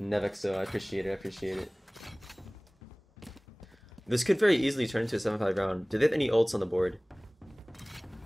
Nevexo, I appreciate it, I appreciate it. This could very easily turn into a 7-5 round. Do they have any ults on the board?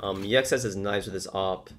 Um, Yex has his knives with his op.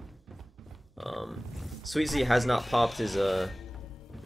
Um, Sweet Z has not popped his, uh,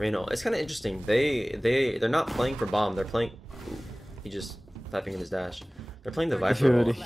Reno. It's kind of interesting. They, they, they're not playing for bomb. They're playing... Ooh, he just typing in his dash. They're playing the Viper Dude.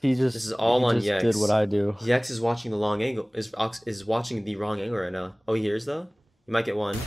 He just This is all on just Yex. did what I do. Yex is watching the long angle. Is Ox is watching the wrong angle right now. Oh, he hears though. He might get one.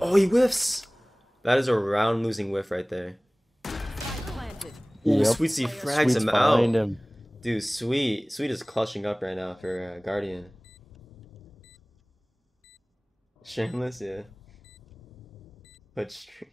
Oh, he whiffs. That is a round losing whiff right there. Ooh, Yep. Sweet Z frags Sweet's him out. him. Dude, Sweet, Sweet is clutching up right now for uh, Guardian. Shameless, yeah. But stream.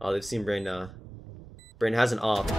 Oh, they've seen Brain now. Brain has an op.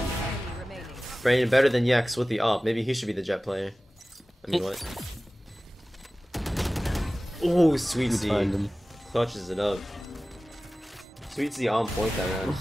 Brain better than Yex with the op. Maybe he should be the Jett player. I mean, what? Oh, Sweet Sweet Z. behind him. Clutches it up. Sweet Z on point that round.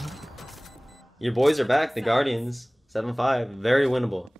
Your boys are back, the Guardians. 7-5. Very winnable.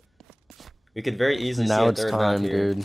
We could very easily Now a it's third time, dude.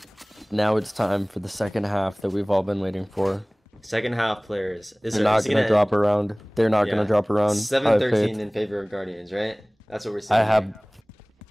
Now it's time for the second half that we've all been waiting for. Second half players. Is They're not gonna drop around. They're not Yeah. gonna drop around. I have 7-13 in favor of Guardians, right? That's what we're seeing. I have,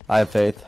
I have faith.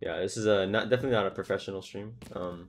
Yeah, this is a not definitely not a professional stream. Um,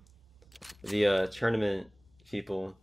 the uh, tournament people,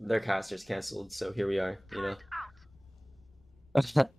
their casters canceled, so here we are. You know.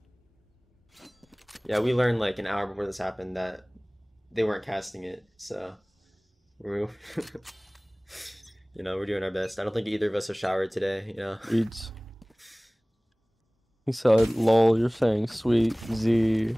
Yeah, we learned like an hour before this happened that they weren't casting it, so we're, you know, we're doing our best. I don't think either of us have showered today. You know. Eats. He said, "Lol, you're saying sweet Z."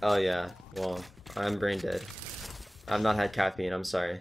Oh yeah. Well, I'm brain dead. I've not had caffeine. I'm sorry.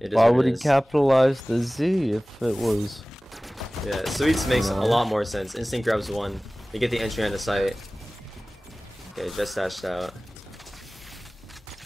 It is Why would he capitalize the Z if it was? Yeah, sweets makes a lot more sense. Instinct grabs one. They get the entry on the site. Okay, just dashed out.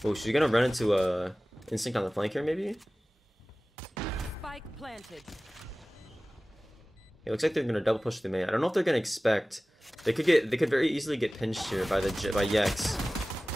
Oh, she's gonna run into a instinct on the flank here, maybe. Spike planted. It looks like they're gonna double push the main. I don't know if they're gonna expect. They could get. They could very easily get pinched here by the J- by Yex.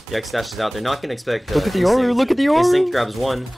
Yex dashes out. They're not gonna expect. Uh, Look at the Yoru, Instinct. look at the Yoru! Instinct grabs one.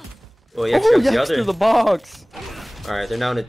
Oh, Yex oh, grabs yes, the other. to the box. All right, they're now in a.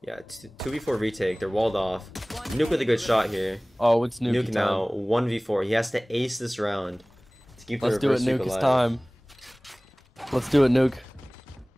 Yeah, two v four retake. They're walled off. Nuke with a good shot here. Oh, it's Nuke, Nuke now, 1v4. He has to ace this round to keep the Let's do it, Nuke. It's time. Let's do it, Nuke.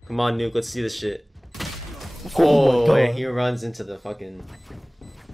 Come on, Nuke, let's see this shit. Oh, oh my and he runs into the fucking,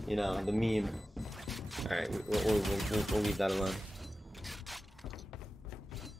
you know, the meme. Alright, we'll, we'll, we'll, we'll, we'll leave that alone.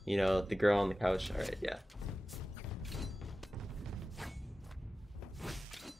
You know, the girl on the couch. Alright, yeah.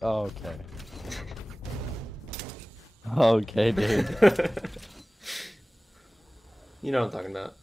Okay. Okay, dude. you know what I'm talking about.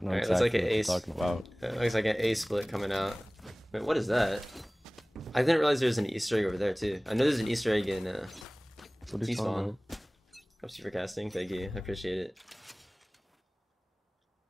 know Alright, looks like an ace. talking about. It looks like an A split coming out. Wait, what is that? I didn't realize there's an Easter egg over there too. I know there's an Easter egg in uh, What are you T-spawn. talking Helps you for casting. Thank you. I appreciate it.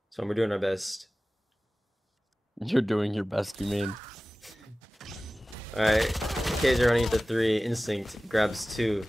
So we're doing our best. You're doing your best, you mean? Alright. Cage are running into three. Instinct grabs two.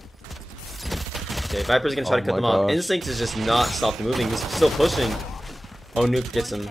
Okay, Viper's gonna try Oh to cut my them off. Instinct is just not stopped moving. He's still pushing. Oh, Nuke gets him.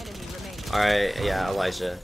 Alright, yeah, Elijah.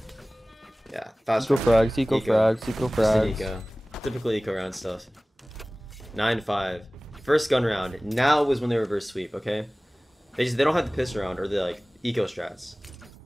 Yeah, fast Eco frags, eco Eco. frags, eco Just an frags. eco. Typical eco round stuff. 9-5. First gun round. Now was when they reverse sweep, okay? They just they don't have the piss round or the like eco strats.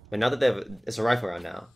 But now that they have it's a rifle round now.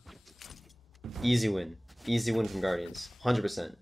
Easy win. Easy win from Guardians. 100%.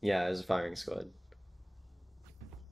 Yeah, as a firing squad.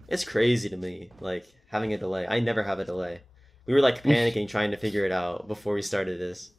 It's crazy to me, like, having a delay. I never have a delay. We were like panicking trying to figure it out before we started this.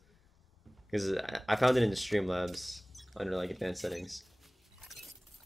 Because I found it in the Streamlabs under like advanced settings.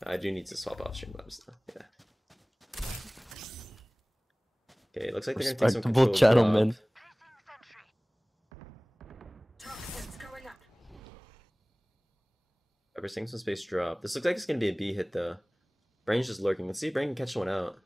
I do need to swap off Streamlabs though. Yeah. Okay, it looks like they're gonna take some Respectable control gentleman. Ever seeing some space drop. This looks like it's gonna be a B hit though. Brain's just lurking. Let's see if Brain can catch one out.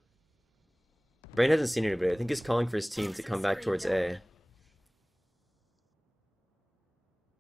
Brain hasn't seen anybody. I think he's calling for his team to come back towards A.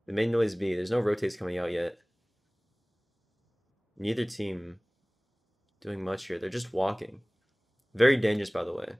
The main noise B. There's no rotates coming out yet. Neither team doing much here. They're just walking. Very dangerous, by the way.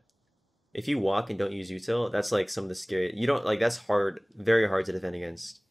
If you walk and don't use util, that's like some of the scary. You don't like that's hard, very hard to defend against.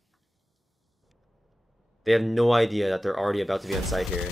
They have no idea that they're already about to be on site here.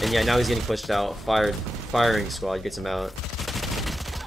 And yeah, now he's getting pushed out. Fired, firing squad gets him out.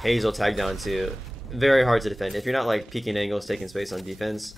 Hazel tagged down too. Very hard to defend. If you're not like peeking angles, taking space on defense,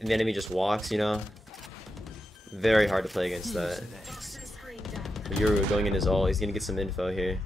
and the enemy just walks, you know. Very hard to play against hmm. that. Yoru going in his ult. He's gonna get some info here.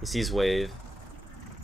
He sees wave.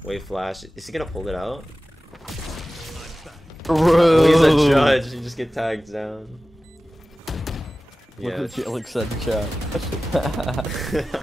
Wave flash. Is he gonna pull it out? Oh, he's a judge. You just get tagged down. Look Yeah. what Felix said in chat.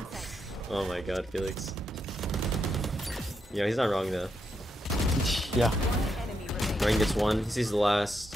oh my god, Felix. Yeah, he's not wrong though. yeah. Rain gets one. He sees the last.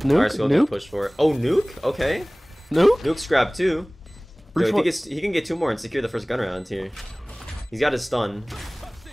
Nuke? Fire Skull gonna Nuke? push for it. Oh, nuke? Okay. Nuke? Nuke's grabbed two. Yo, he gets, he can get two more and secure the first gun round here. He's got his stun.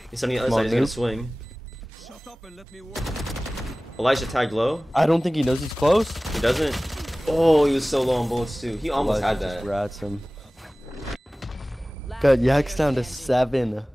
He's stunning the other Come side. on, He's gonna swing. Shut up and let me work. Elijah tagged low. I don't think he knows he's close. He doesn't. Oh, he was so low on bullets too. He almost had just that. Rats him. Got Yaks down to seven.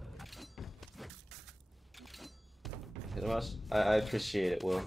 I, I appreciate it, Will.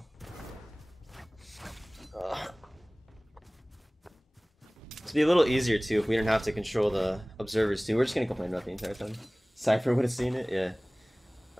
It'd be a little easier too if we didn't have to control the observers too. We're just gonna complain about the entire time. Cypher would have seen it, yeah.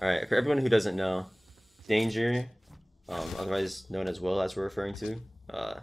Alright, for everyone who doesn't know, Danger, um, otherwise known as Will as we're referring to, uh,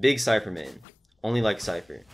big Cypher main. Only like Cypher.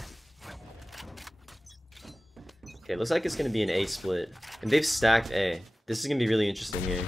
Okay, looks like it's gonna be an A split. And they've stacked A. This is gonna be really interesting here.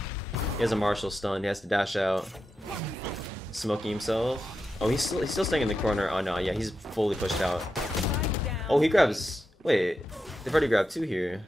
He has a Marshal stun. He has to dash out. Smoking himself. Oh, he's still he's still staying in the corner. Oh no, yeah, he's fully pushed out. Oh, he grabs. Wait, they've already grabbed two here.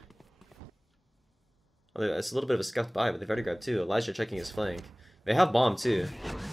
Oh, it's a little bit of a scuffed by, but they've already grabbed two. Elijah checking his flank. They have bomb too.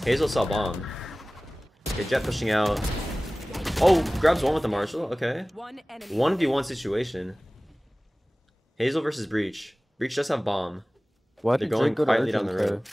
Hazel saw bomb. Okay, Jett pushing out. Oh, grabs one with the Marshal. Okay. 1v1 situation. Hazel versus Breach. Breach does have bomb. Why They're going go quietly down the road.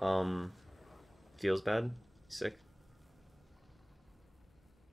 Um, feels bad. Sick.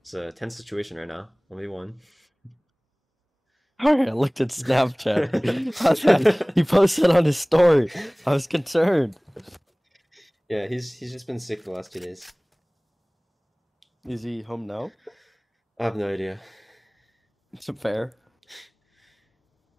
It's a tense situation right now. One v one. Alright, I looked at Snapchat. He posted on his story. I was concerned. Yeah, he's he's just been sick the last two days. Is he home now? I have no idea. It's fair.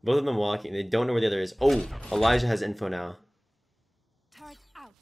Both of them walking. They don't know where the other is. Oh, Elijah has info now. Turret out.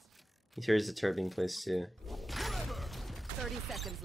He hears the turret being placed too.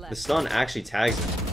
The stun actually tags him.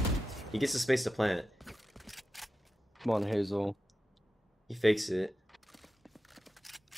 He gets the space to plant. Come on, Hazel. He fakes it.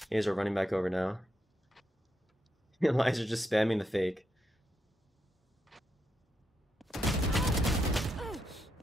Hazel running back over now. Elijah just spamming the fake.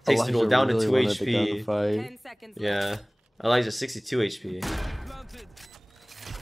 Takes the duel Elijah down really to 2 HP. gunfight. 10 seconds left. Yeah. Elijah 62 HP.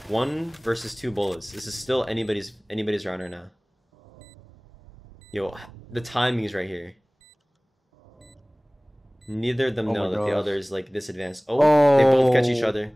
One versus two bullets. This is still anybody's anybody's round right now. Yo, the timing's right here. Neither of them Oh know my that the other is like this advanced. Oh, they both catch each Oh. other.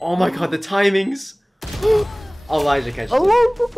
Oh my god, the timings! Elijah catches them.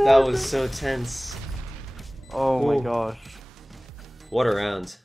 That was so tense. Oh Ooh. my gosh. What a round.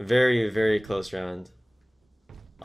Very, very close round.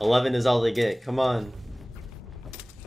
11 is all they get. Come on.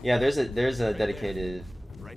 Yeah, there's a there's a dedicated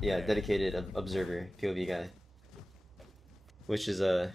yeah, dedicated observer POV guy. Which is a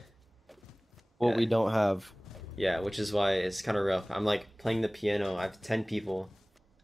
What Yeah. we don't have. yeah, which is why it's kind of rough. I'm like playing the piano. I have 10 people.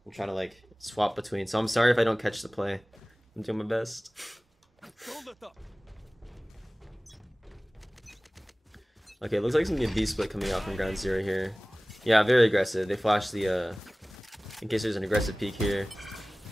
I'm trying to like swap between. So I'm sorry if I don't catch the play. I'm doing my best. Okay, looks like it's gonna be a B split coming out from ground zero here. Yeah, very aggressive. They flash the, uh, in case there's an aggressive peek here.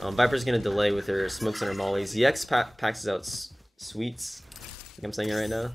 Um, Viper's gonna delay with her smokes and her mollies. Yex pa packs out sweets. I'm saying it right now.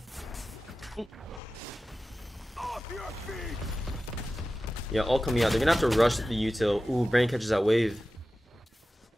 Yeah, all coming out. They're gonna have to rush the util. Ooh, Brain catches that wave.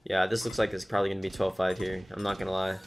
Yeah, this looks like it's probably gonna be 12-5 here. I'm not gonna lie.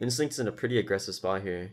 Instinct's in a pretty aggressive spot here.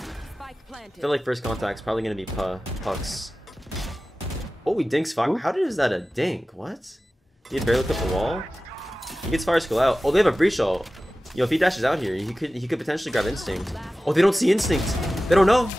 I feel like first contact's probably gonna be pu pucks. Oh, he dinks fire. How did is that a dink? What? He had barely clipped the wall. He gets fire skull out. Oh, they have a breach ult. Yo, if he dashes out here, he could he could potentially grab instinct. Oh, they don't see instinct. They don't know.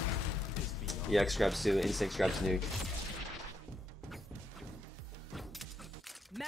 Yeah, Yex grabs two. Instinct grabs nuke.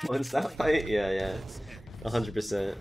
What's that fight? Yeah, yeah. 100%.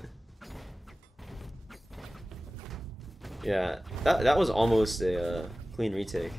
Yeah, that that was almost a uh, clean retake.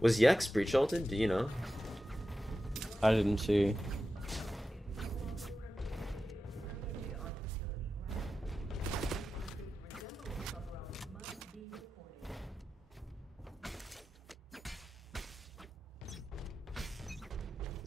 Was Yex breach ulted? Do you know? I didn't see.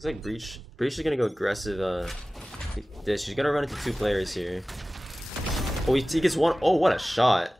It's like breach. Breach is gonna go aggressive. Uh, this she's gonna run into two players here. Oh, he, he gets one. Oh, what a shot!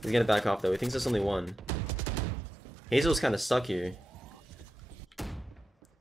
He's gonna back off though. He thinks there's only one. Hazel's kind of stuck here.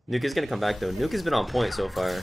Nuke is gonna come back though. Nuke has been on point so far.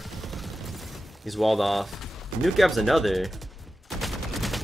He's walled off. Nuke grabs another.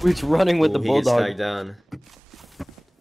He's running with Ooh, the he gets tagged down.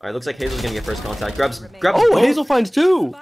Alright, looks like Hazel's gonna get first contact. Grabs, Remain. grabs Oh, both. Hazel finds two.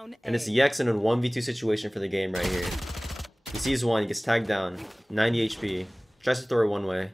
Spike down. And it's A. Yex in a 1v2 situation for the game right here. He sees one, he gets tagged down. 90 HP. Tries to throw it one way.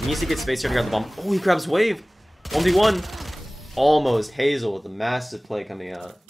He needs to get space here to grab the bomb. Oh, he grabs wave! 1v1! Almost. Hazel with a massive play coming out.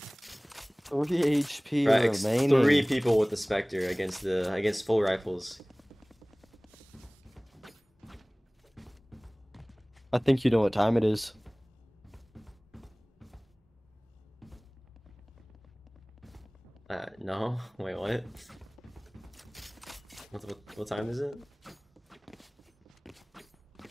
3 HP Right, remaining. three people with the Spectre against the against full rifles. I think you know what time it is. Uh, no? Wait, what? What, what, what time is it?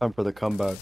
Time for the comeback.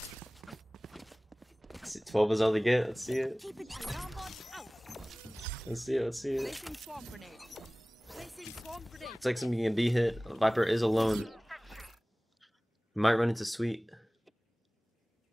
Is 12 is all they get? Let's see it. Keep it alarm bot out. Let's see it, let's see it. Placing swarm grenade. Placing swarm grenade. It's like something can be hit. Viper is alone. Might run into sweet.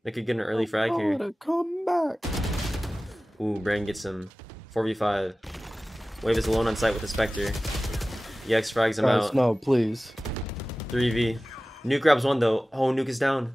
They could get an early frag Oh, here. what a comeback. Ooh, Brand gets him. 4v5. Wave is alone on site with the Spectre. Yex frags him Guys, out. no, please. 3v. Nuke grabs one though. Oh, Nuke is down.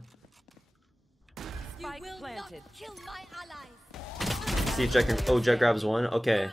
You Spike will not kill my allies. See if Jett can. Oh, Jett grabs one. Okay.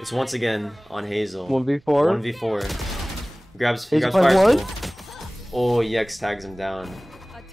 It's once again on Hazel. 1v4. 1v4. Grabs, he grabs finds fire skull. Oh, Yex tags him down.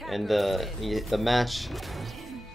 And the the match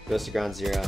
goes to ground zero.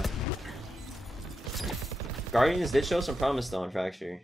Guardians did show some promise though on Fracture.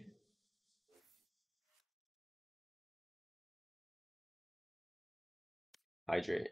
Hydrate.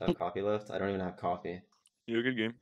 I have coffee left? I don't even have coffee. You had a good game.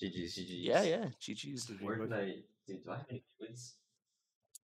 GG's, GG's. Yeah, yeah. GG's. Where can I... Dude, do I have any liquids?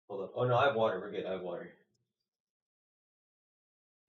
Hold up. Oh no, I have water. We're good. I have water.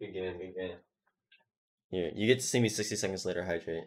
Good game, good game. Here, you get to see me 60 seconds later hydrate.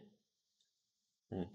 Mm.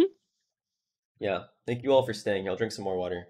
Yeah, thank you all for staying. I'll drink some more water.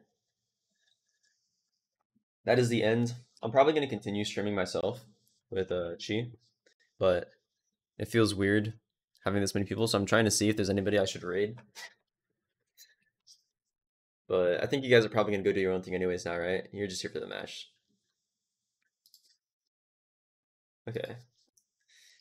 That is the end. I'm probably going to continue streaming myself with uh, Chi, but it feels weird having this many people, so I'm trying to see if there's anybody I should raid. But I think you guys are probably gonna go do your own thing anyways now, right? You're just here for the match. Okay.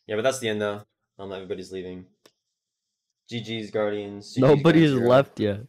Yeah, but that's the end though. Um, everybody's leaving. GG's Guardians. GG's Nobody's Ground Zero. left yet.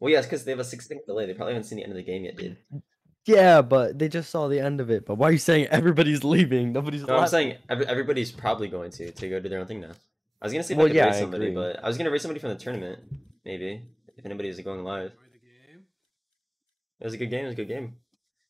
Well, yes, because they have a six second delay. They probably haven't seen the end of the game yet, dude. Yeah, but they just saw the end of it. But why are you saying everybody's leaving? Nobody's No, I'm saying every, everybody's probably going to to go do their own thing now. I was gonna see if Well, I could yeah, raise somebody, agree. but I was gonna raise somebody from the tournament, maybe if anybody is going live. Enjoy the game. It was a good game. It was a good game.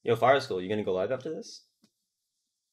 Yo, Fire Skull, you gonna go live after this?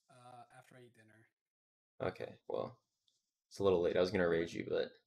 Uh, after I eat dinner. Okay, well, it's a little late. I was gonna rage you, but Ee,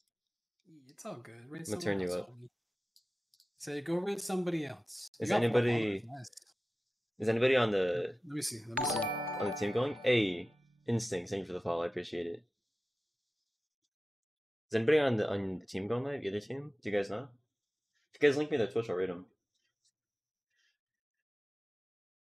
It's all good. Raid I'ma turn you up. homie. Say go raid somebody else. Is got anybody- Nice. is anybody on the Let me see. Let me see. on the team going? Hey, Instinct, thank you for the follow. I appreciate it. Is anybody on the on the team going live? The other team? Do you guys know? If you guys link me their Twitch, I'll read them.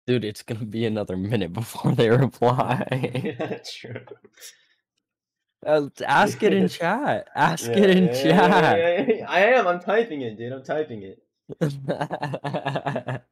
Dude, it's gonna be another minute before they reply. yeah, true. Uh, ask it in chat. Ask Yeah, it in yeah, yeah, chat. yeah, yeah, yeah. I am. I'm typing it, dude. I'm typing it.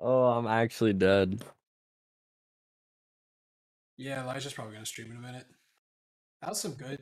oh, I'm actually dead. Yeah, Elijah's probably gonna stream in a minute. That was some good.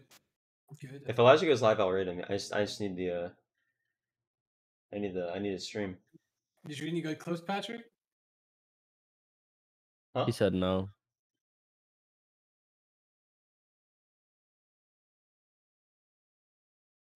Good. If Elijah goes live, I'll raid him. I just, I just need the. Uh, I need the. I need a stream. Did you any good clips, Patrick? Huh? He said no.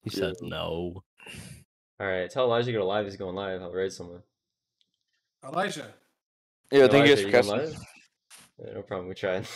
He said no. All right, tell Elijah to go live. He's going live. I'll raid someone. Elijah. Yeah, thank you Elijah, guys for casting. Yeah, no problem. We tried.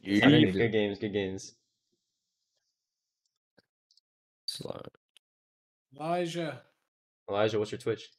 You- you- good games. Good games. Sli- Elijah. Elijah, what's your Twitch?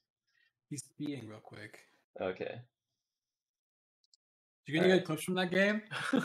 He's being real quick. Okay. Did you get any Alright. good clips from that game?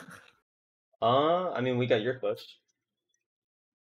Uh, I mean, we got your Twitch.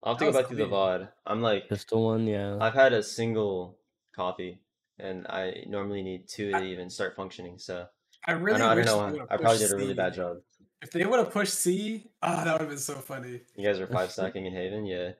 I'll have to That go was back through the. VOD. I'm like, Pistol one, yeah. I've had a single copy, and I normally need two to I- even start functioning. So I really I don't, I don't know. I probably did a really C. bad job. If they would have pushed C, ah, that would have been so funny. You guys are five stacking in Haven, yeah.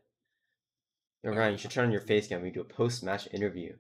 Yo, Ryan, you should turn on your face cam. We do a post match interview.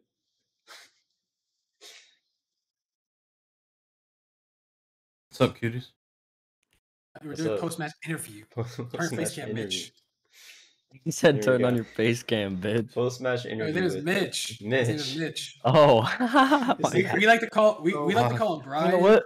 What's up, cuties? We're What's doing up? post match interview. Post Turn face match cam, interview. Mitch. He said There turn on your face cam, bitch. Post match No, interview. his name is with- Mitch. His name is Mitch. Mitch. Oh, His my we like to call we, we like to Oh, call him Brian. you know what?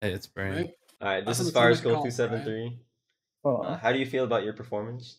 Hey, it's Brandon. Right? All right, this That's is what the team Fire Skull call two him, seven Brian. three. Hold Uh, on. how do you feel about your performance?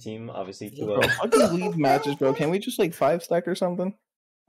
Team obviously two Bro, zero. fucking leave matches, bro. Can we just like five stack or something?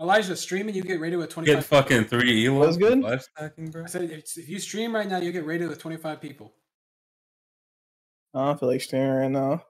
Elijah, streaming, you get rated with twenty. Get fucking three Elos. That's good? Live stacking, bro. I said if, if you stream right now, you get rated with 25 people. I don't feel like streaming right now.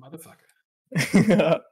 Motherfucker.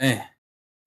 Eh.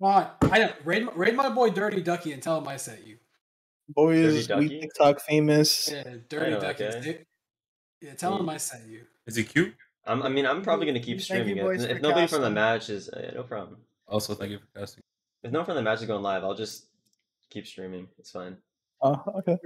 Come on. I know. Raid, raid my boy Dirty Ducky and tell him I sent you. Boys, Dirty we Ducky? TikTok famous. Yeah, Dirty know Ducky. guy. Dick. Yeah, tell him I sent you. Is he cute? I'm, I mean, I'm probably gonna keep Thank you, streaming it. boys, If for nobody from the match is, uh, no problem. Also, thank you for casting. If no one from the match is going live, I'll just keep streaming. It's fine. Oh, okay.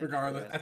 Regardless, I-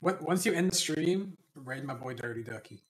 When- Once you end the stream, raid my boy Dirty Ducky.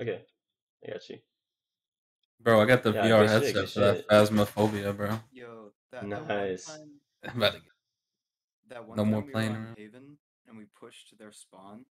Okay, I got you. Bro, I got the Yeah, VR good shit, headset good for that shit. phasmophobia, bro. Yo, that, that Nice. one time, I'm about to get that one No time more we were playing on around. Haven and we pushed their spawn.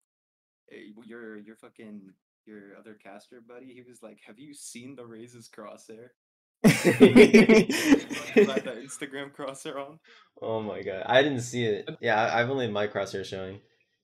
eh, Your your fucking your other caster buddy, he was like, "Have you seen the Raises crosshair?" Is that the Instagram crosshair on? Oh my god, I didn't see it. Yeah, I, I've only my crosshair showing.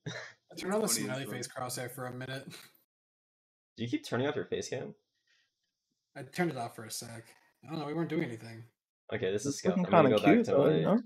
I turned on the funny as smiley fuck. face crosshair for a minute. Do you keep turning off your face cam? I turned it off for a sec. I don't know. We weren't doing anything. Okay, this is It's scout. I'm gonna kinda back cute to though, my. you know?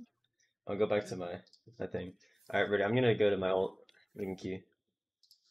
I'll go back to my my thing. All right, ready. I'm gonna go to my old Thank you.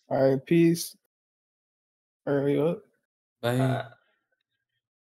All right, peace. Or we go. Bye. Uh,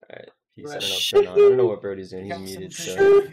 all right, peace. I don't know what's Rush. going on. I don't know what Brody's doing. He's Got muted. So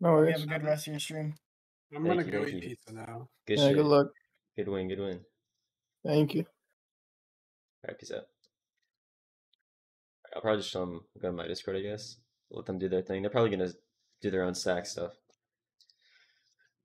No You worries. have a good rest of your stream. I'm Thank gonna you, go eat you. pizza now. good Yeah, good luck. Good win. Good win. Thank you. All right, peace out. I'll probably just show them. Go to my Discord, I guess. Let them do their thing. They're probably gonna do their own stack stuff.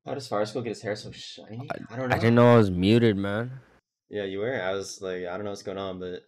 How does Fire Skull get his hair so shiny? I don't know. I didn't know I was muted, man. Yeah, you were. I was like, I don't know what's going on, but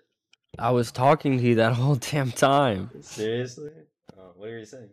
I was talking to you that whole damn time. Seriously? Oh, what are you saying?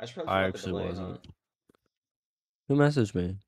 I should probably I actually delay, wasn't. Who messaged me?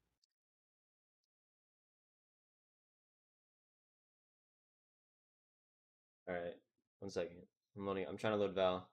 Alright, one second. I'm loading. I'm trying to load Val.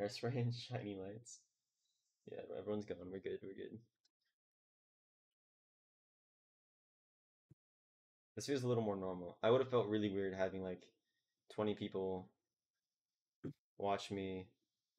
Hairspray and shiny lights. Yeah, everyone's gone. We're good. We're good. This feels a little more normal. I would have felt really weird having like 20 people watch me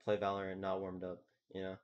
play Valorant not warmed up, you know?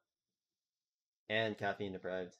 And caffeine deprived.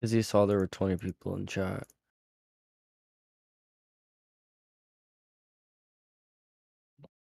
Because he saw there were 20 people in chat.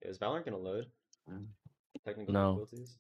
Is Valorant gonna load? Mm. Technical No. difficulties?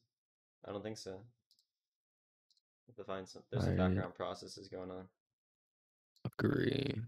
I don't think so. Have to find some. There's some I- background processes going on. Agree.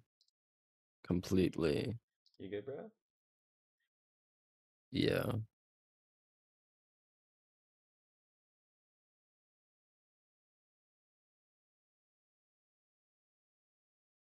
Completely. You good, bro? Yeah.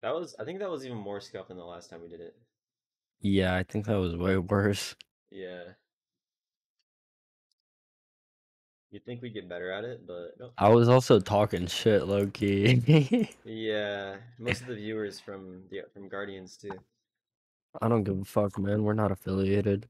That was. I think that was even more scuffed than the last time we did it. Yeah, I think that was way worse. Yeah. You'd think we'd get better at it, but no. I was also talking shit, low key. Yeah, most of the viewers from the from Guardians too. I don't give a fuck, man. We're not affiliated.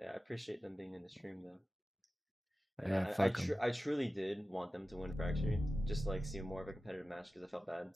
Yeah, I appreciate them being in the stream though. Yeah, I, I, 'em. I truly did want them to win Fracture, just like see more of a competitive match because I felt bad.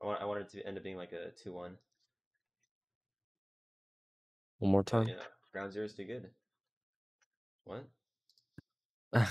I want I wanted it to end up being like a two one. More time. Yeah, ground zero is too good. What?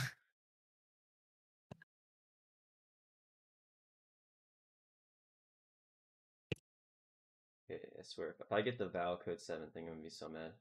Okay, I swear, if I get the Val code seven thing, I'm gonna be so mad.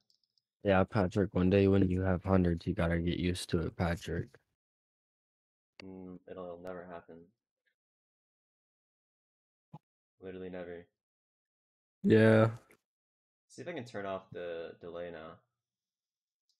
Yeah, Patrick, one day when you have hundreds, you gotta get used to it, Patrick. Mm, it'll never happen. Literally never. Yeah. See if I can turn off the delay now.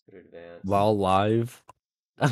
Put it advanced. While live. I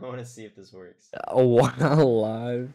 want to see if this works. Oh, while live.